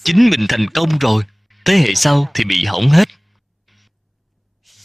Chính mình thành công rồi, thế hệ sau thì bị hỏng hết.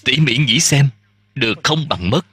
Tỉ mỉ nghĩ xem, được không bằng mất?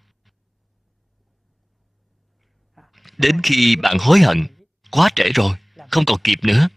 Đến khi bạn hối hận, quá trễ rồi, không còn kịp nữa.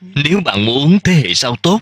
Nếu bạn muốn thế hệ sau tốt,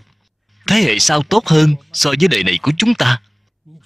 thế hệ sau tốt hơn so với đời này của chúng ta,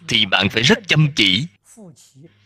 thì bạn phải rất chăm chỉ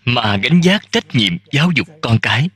mà gánh giác trách nhiệm giáo dục con cái.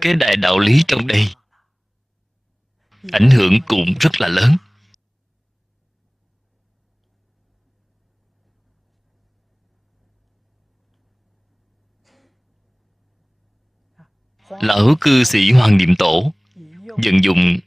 Cái đại đạo lý trong đây ảnh hưởng cũng rất là lớn. Lão cư sĩ hoàng niệm tổ vận dụng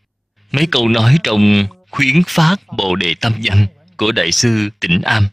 mấy câu nói trong khuyến phát bồ đề tâm văn của đại sư tịnh am.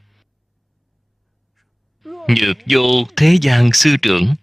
Nhược vô thế gian sư trưởng,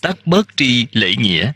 tắc bớt tri lễ nghĩa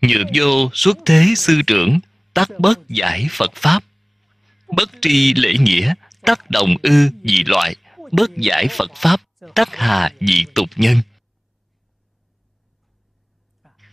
nhược vô xuất thế sư trưởng, tắc bất giải phật pháp. Bất tri lễ nghĩa, tắc đồng ư dị loại, bất giải phật pháp, tắc hà dị tục nhân.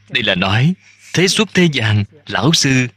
Đây là nói, thế xuất thế gian, lão sư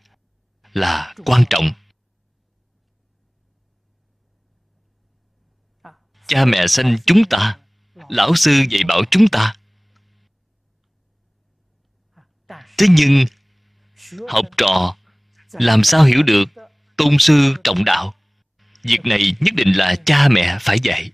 là quan trọng. Cha mẹ sanh chúng ta, lão sư dạy bảo chúng ta thế nhưng, học trò làm sao hiểu được tôn sư trọng đạo? Việc này nhất định là cha mẹ phải dạy.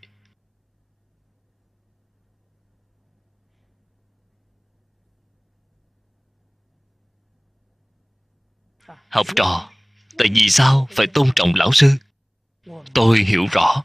Học trò, tại vì sao phải tôn trọng lão sư? Tôi hiểu rõ.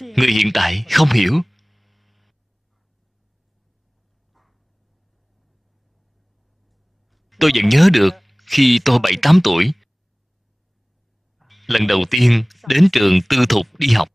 Người hiện tại không hiểu. Tôi vẫn nhớ được khi tôi bảy tám tuổi. Lần đầu tiên đến trường tư thục đi học.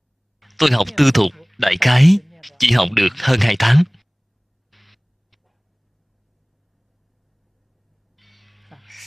Tôi học tư thục đại khái chỉ học được hơn hai tháng.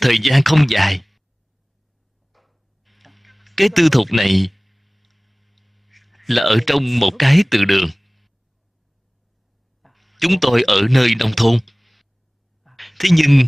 Thời gian không dài. Cái tư thục này là ở trong một cái từ đường. Chúng tôi ở nơi nông thôn. Thế nhưng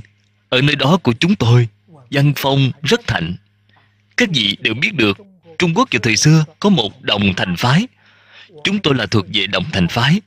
ở nơi đó của chúng tôi, văn phong rất thạnh. Các vị đều biết được, trung quốc vào thời xưa có một đồng thành phái. Chúng tôi là thuộc về đồng thành phái.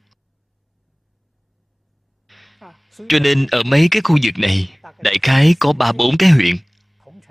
Cho nên ở mấy cái khu vực này, đại khái có ba bốn cái huyện.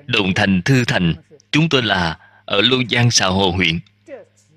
Đồng thành, thư thành, chúng tôi là ở lô giang xà hồ huyện.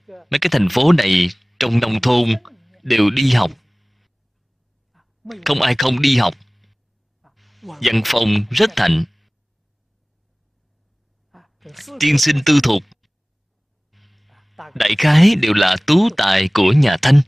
Mấy cái thành phố này trong nông thôn đều đi học. Không ai không đi học văn phòng rất thạnh. Tiên sinh tư thục. Đại khái đều là tú tài của nhà thanh.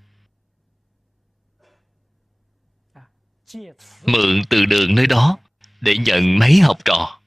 Mượn từ đường nơi đó để nhận mấy học trò.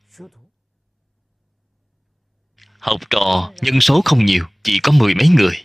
Học trò nhân số không nhiều, chỉ có mười mấy người.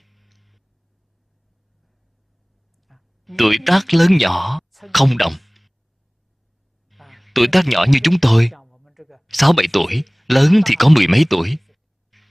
Tuổi tác lớn nhỏ, không đồng tuổi tác nhỏ như chúng tôi. Sáu bảy tuổi, lớn thì có mười mấy tuổi.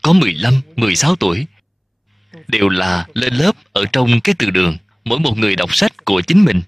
Có mười lăm, mười sáu tuổi. Đều là lên lớp ở trong cái từ đường, mỗi một người đọc sách của chính mình.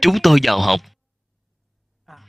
Chúng tôi vào học.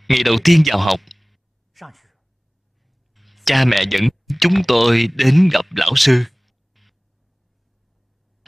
Ngày đầu tiên vào học, cha mẹ dẫn chúng tôi đến gặp lão sư.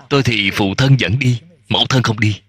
Tôi thì phụ thân dẫn đi, mẫu thân không đi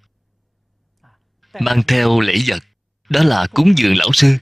mang theo lễ vật, đó là cúng dường lão sư.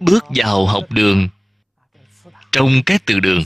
Bước vào học đường, trong các từ đường,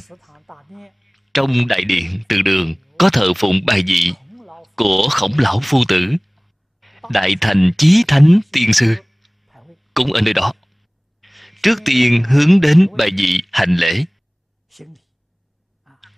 trong đại điện từ đường, có thờ phụng bài vị của khổng lão phu tử, đại thành chí thánh tiên sư. Cũng ở nơi đó, trước tiên hướng đến bài vị hành lễ.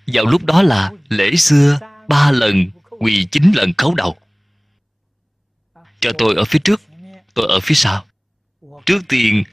Vào lúc đó là lễ xưa ba lần, quỳ chín lần khấu đầu cho tôi ở phía trước. Tôi ở phía sau. Trước tiên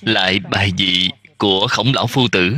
lại bài vị của khổng lão phu tử.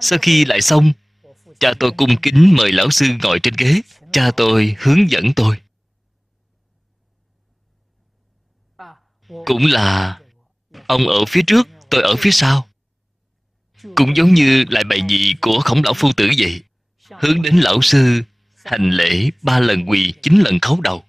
Sau khi lại xong, cha tôi cung kính mời lão sư ngồi trên ghế. Cha tôi hướng dẫn tôi. Cũng là ông ở phía trước, tôi ở phía sau. Cũng giống như lại bài vị của khổng lão phu tử vậy. Hướng đến lão sư hành lễ ba lần quỳ, chín lần khấu đầu.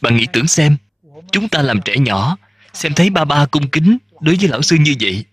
Bạn nghĩ tưởng xem, chúng ta làm trẻ nhỏ, xem thấy ba ba cung kính đối với lão sư như vậy,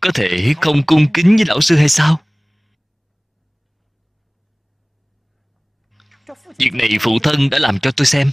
có thể không cung kính với lão sư hay sao? Việc này phụ thân đã làm cho tôi xem.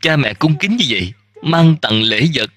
Cha mẹ cung kính như vậy, mang tặng lễ vật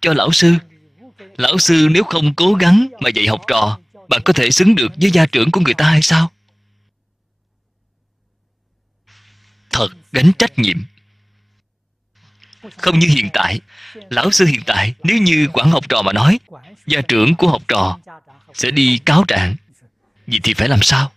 cho lão sư. Lão sư nếu không cố gắng mà dạy học trò, bạn có thể xứng được với gia trưởng của người ta hay sao? Thật gánh trách nhiệm. Không như hiện tại, lão sư hiện tại, nếu như quản học trò mà nói, gia trưởng của học trò sẽ đi cáo trạng. Vậy thì phải làm sao?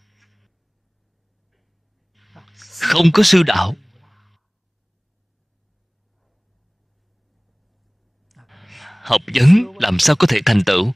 Không có sư đạo. Học vấn làm sao có thể thành tựu?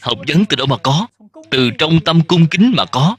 Học vấn từ đâu mà có? Từ trong tâm cung kính mà có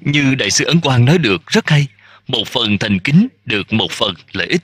như đại sư ấn quang nói được rất hay, một phần thành kính được một phần lợi ích,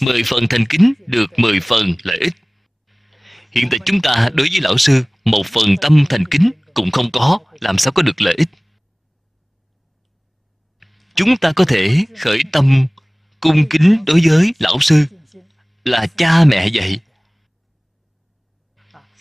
mười phần thành kính được mười phần lợi ích. Hiện tại chúng ta đối với lão sư, một phần tâm thành kính cũng không có, làm sao có được lợi ích? Chúng ta có thể khởi tâm cung kính đối với lão sư là cha mẹ vậy.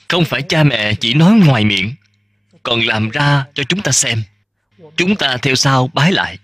Không phải cha mẹ chỉ nói ngoài miệng, còn làm ra cho chúng ta xem chúng ta theo sau bái lại.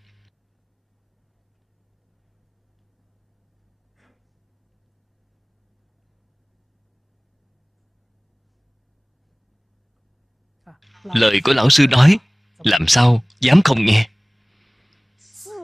Lời của lão sư nói, làm sao dám không nghe?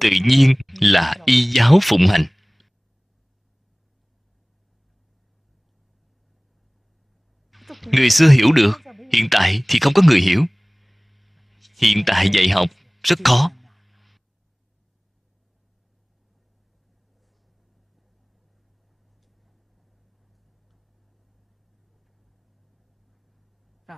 Tự nhiên là y giáo phụng hành. Người xưa hiểu được, hiện tại thì không có người hiểu hiện tại dạy học rất khó.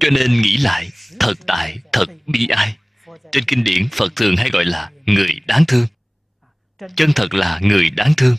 Cho nên nghĩ lại, thật tại, thật bi ai. Trên kinh điển, phật thường hay gọi là người đáng thương. Chân thật là người đáng thương.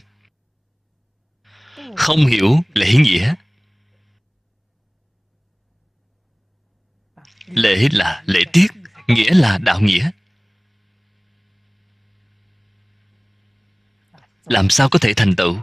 Không hiểu lễ nghĩa. Lễ là lễ tiết nghĩa là đạo nghĩa. Làm sao có thể thành tựu?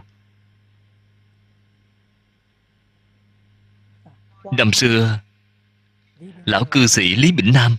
Năm xưa, lão cư sĩ lý bỉnh nam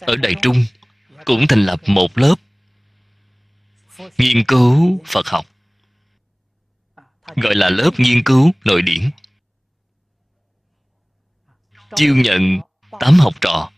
ở đại trung cũng thành lập một lớp nghiên cứu phật học, gọi là lớp nghiên cứu nội điển. Chiêu nhận tám học trò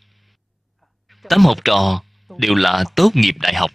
tám học trò đều là tốt nghiệp đại học.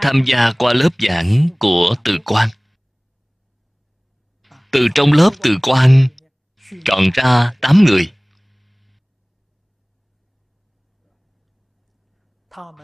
Tham gia qua lớp giảng của từ quan từ trong lớp từ quan chọn ra tám người.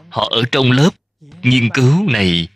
Họ ở trong lớp nghiên cứu này,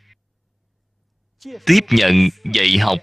tiếp nhận dạy học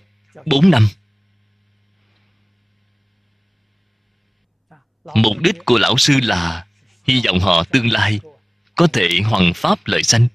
bốn năm. Mục đích của lão sư là hy vọng họ tương lai có thể hoàn pháp lợi sanh.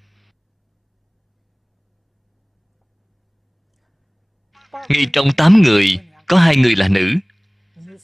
Ngay trong tám người, có hai người là nữ.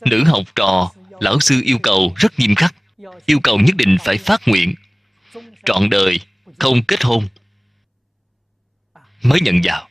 Nữ học trò, lão sư yêu cầu rất nghiêm khắc, yêu cầu nhất định phải phát nguyện. Trọn đời, không kết hôn. Mới nhận vào.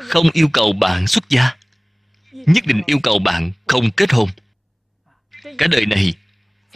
Không yêu cầu bạn xuất gia, nhất định yêu cầu bạn không kết hôn cả đời này,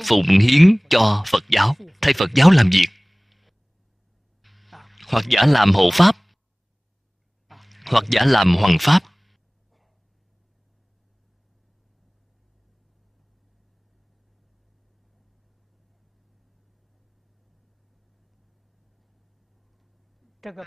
phụng hiến cho phật giáo. Thay phật giáo làm việc. Hoặc giả làm hộ pháp. Hoặc giả làm hoàng pháp.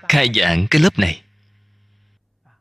Khai giảng cái lớp này.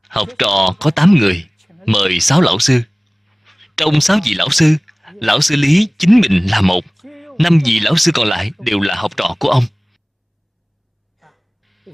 Học trò có 8 người, mời sáu lão sư. Trong sáu vị lão sư lão sư lý chính mình là một. Năm vị lão sư còn lại đều là học trò của ông.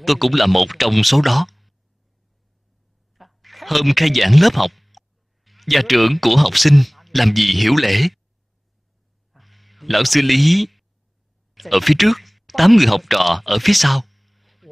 Tôi cũng là một trong số đó. Hôm khai giảng lớp học, gia trưởng của học sinh làm gì hiểu lễ? Lão sư lý, ở phía trước, tám người học trò ở phía sau.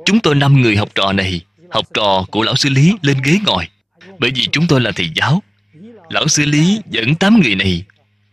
Chúng tôi năm người học trò này, học trò của lão sư lý lên ghế ngồi. Bởi vì chúng tôi là thầy giáo. Lão sư lý dẫn tám người này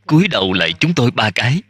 cúi đầu lại chúng tôi ba cái.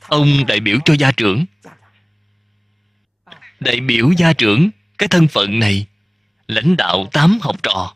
Ông đại biểu cho gia trưởng. Đại biểu gia trưởng, cái thân phận này, lãnh đạo tám học trò.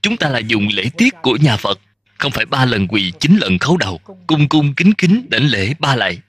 Chúng ta là dùng lễ tiết của nhà phật, không phải ba lần quỳ, chín lần khấu đầu, cung cung kính kính đảnh lễ ba lại.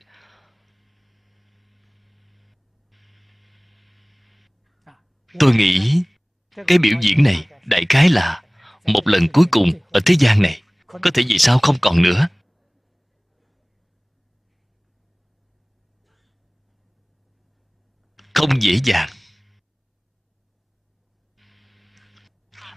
Tôi nghĩ, cái biểu diễn này, đại khái là một lần cuối cùng ở thế gian này, có thể vì sao không còn nữa? Không dễ dàng.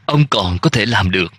Ông còn có thể làm được.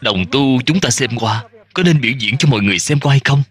Đồng tu chúng ta xem qua, có nên biểu diễn cho mọi người xem qua hay không?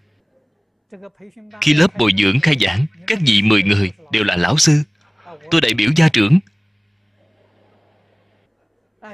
Khi lớp bồi dưỡng khai giảng, các vị mười người đều là lão sư. Tôi đại biểu gia trưởng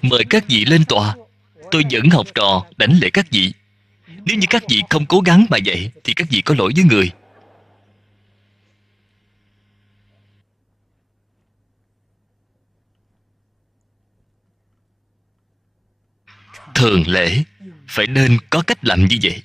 mời các vị lên tòa. Tôi dẫn học trò, đánh lễ các vị. Nếu như các vị không cố gắng mà vậy thì các vị có lỗi với người. Thường lễ, phải nên có cách làm như vậy.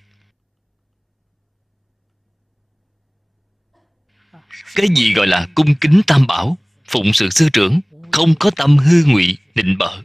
Cái gì gọi là cung kính tam bảo, phụng sự sư trưởng, không có tâm hư ngụy định bợ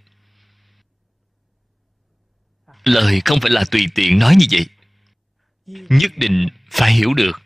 lời không phải là tùy tiện nói như vậy. Nhất định phải hiểu được.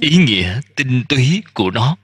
Ý nghĩa tinh túy của nó.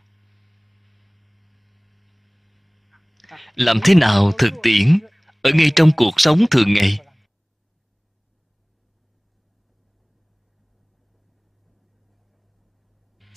Làm thế nào thực tiễn ở ngay trong cuộc sống thường ngày?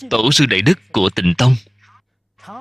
Tổ sư đại đức của tịnh tông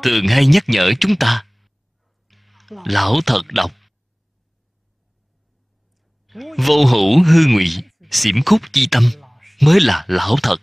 thường hay nhắc nhở chúng ta lão thật độc. Vô hữu hư ngụy xiểm khúc chi tâm mới là lão thật.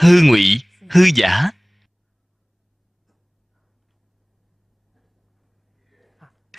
Hư ngụy, hư giả.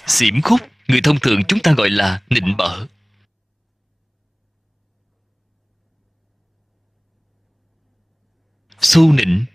Xiểm khúc, người thông thường chúng ta gọi là nịnh bợ. Xu nịnh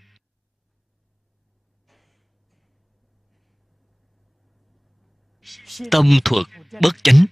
tâm thuật bất chánh.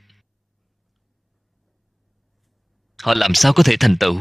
Họ làm sao có thể thành tựu?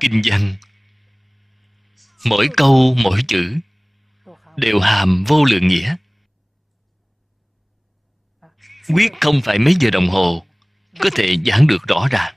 Kinh văn. Mỗi câu, mỗi chữ đều hàm vô lượng nghĩa. Quyết không phải mấy giờ đồng hồ, có thể giảng được rõ ràng.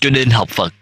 Cho nên học phật,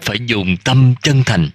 phải dùng tâm chân thành.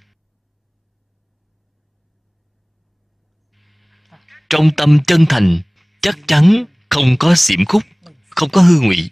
Trong tâm chân thành, chắc chắn không có xiểm khúc, không có hư ngụy.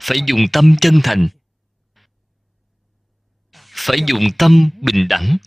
Phải dùng tâm chân thành phải dùng tâm bình đẳng.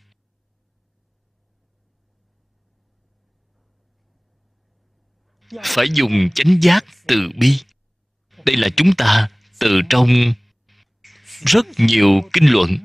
Phải dùng chánh giác từ bi. Đây là chúng ta từ trong rất nhiều kinh luận.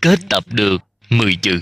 Kết tập được 10 chữ.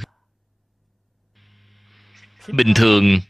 Bình thường,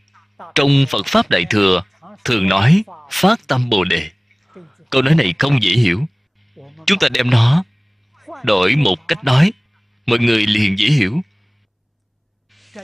trong phật pháp đại thừa thường nói phát tâm bồ đề. Câu nói này không dễ hiểu chúng ta đem nó đổi một cách nói. Mọi người liền dễ hiểu.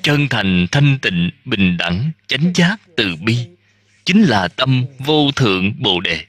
Chân thành, thanh tịnh, bình đẳng, chánh giác từ bi chính là tâm vô thượng bồ đề.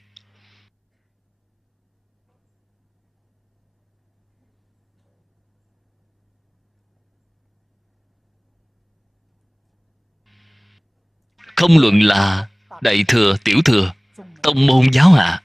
Không luận là đại thừa, tiểu thừa, tông môn giáo hạ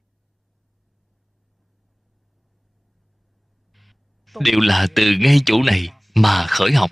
đều là từ ngay chỗ này mà khởi học.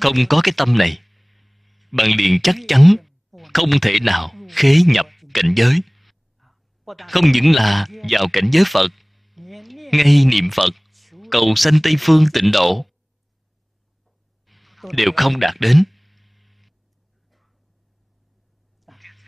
Không có cái tâm này bạn liền chắc chắn không thể nào khế nhập cảnh giới. Không những là vào cảnh giới phật, ngay niệm phật, cầu sanh tây phương tịnh độ, đều không đạt đến.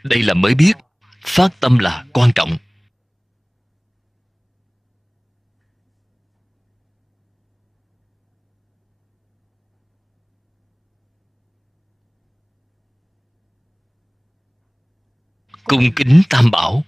Đây là mới biết, phát tâm là quan trọng. Cung kính tam bảo.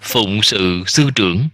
Phụng sự sư trưởng.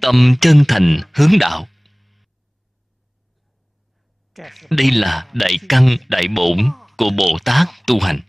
Tâm chân thành hướng đạo đây là đại căn, đại bổn của bồ tát tu hành.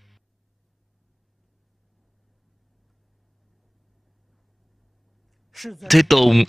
Thế tôn,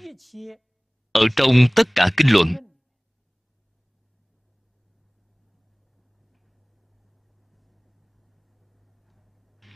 ở trong tất cả kinh luận,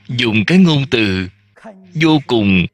dùng cái ngôn từ vô cùng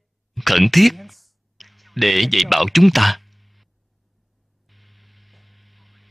khẩn thiết để dạy bảo chúng ta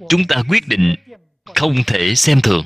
chúng ta quyết định không thể xem thường.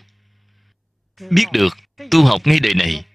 Biết được tu học ngay đời này,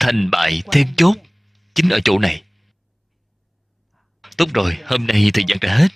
thành bại then chốt chính ở chỗ này. Tốt rồi, hôm nay thời gian đã hết.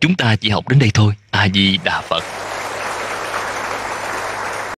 Chúng ta chỉ học đến đây thôi. A di đà phật.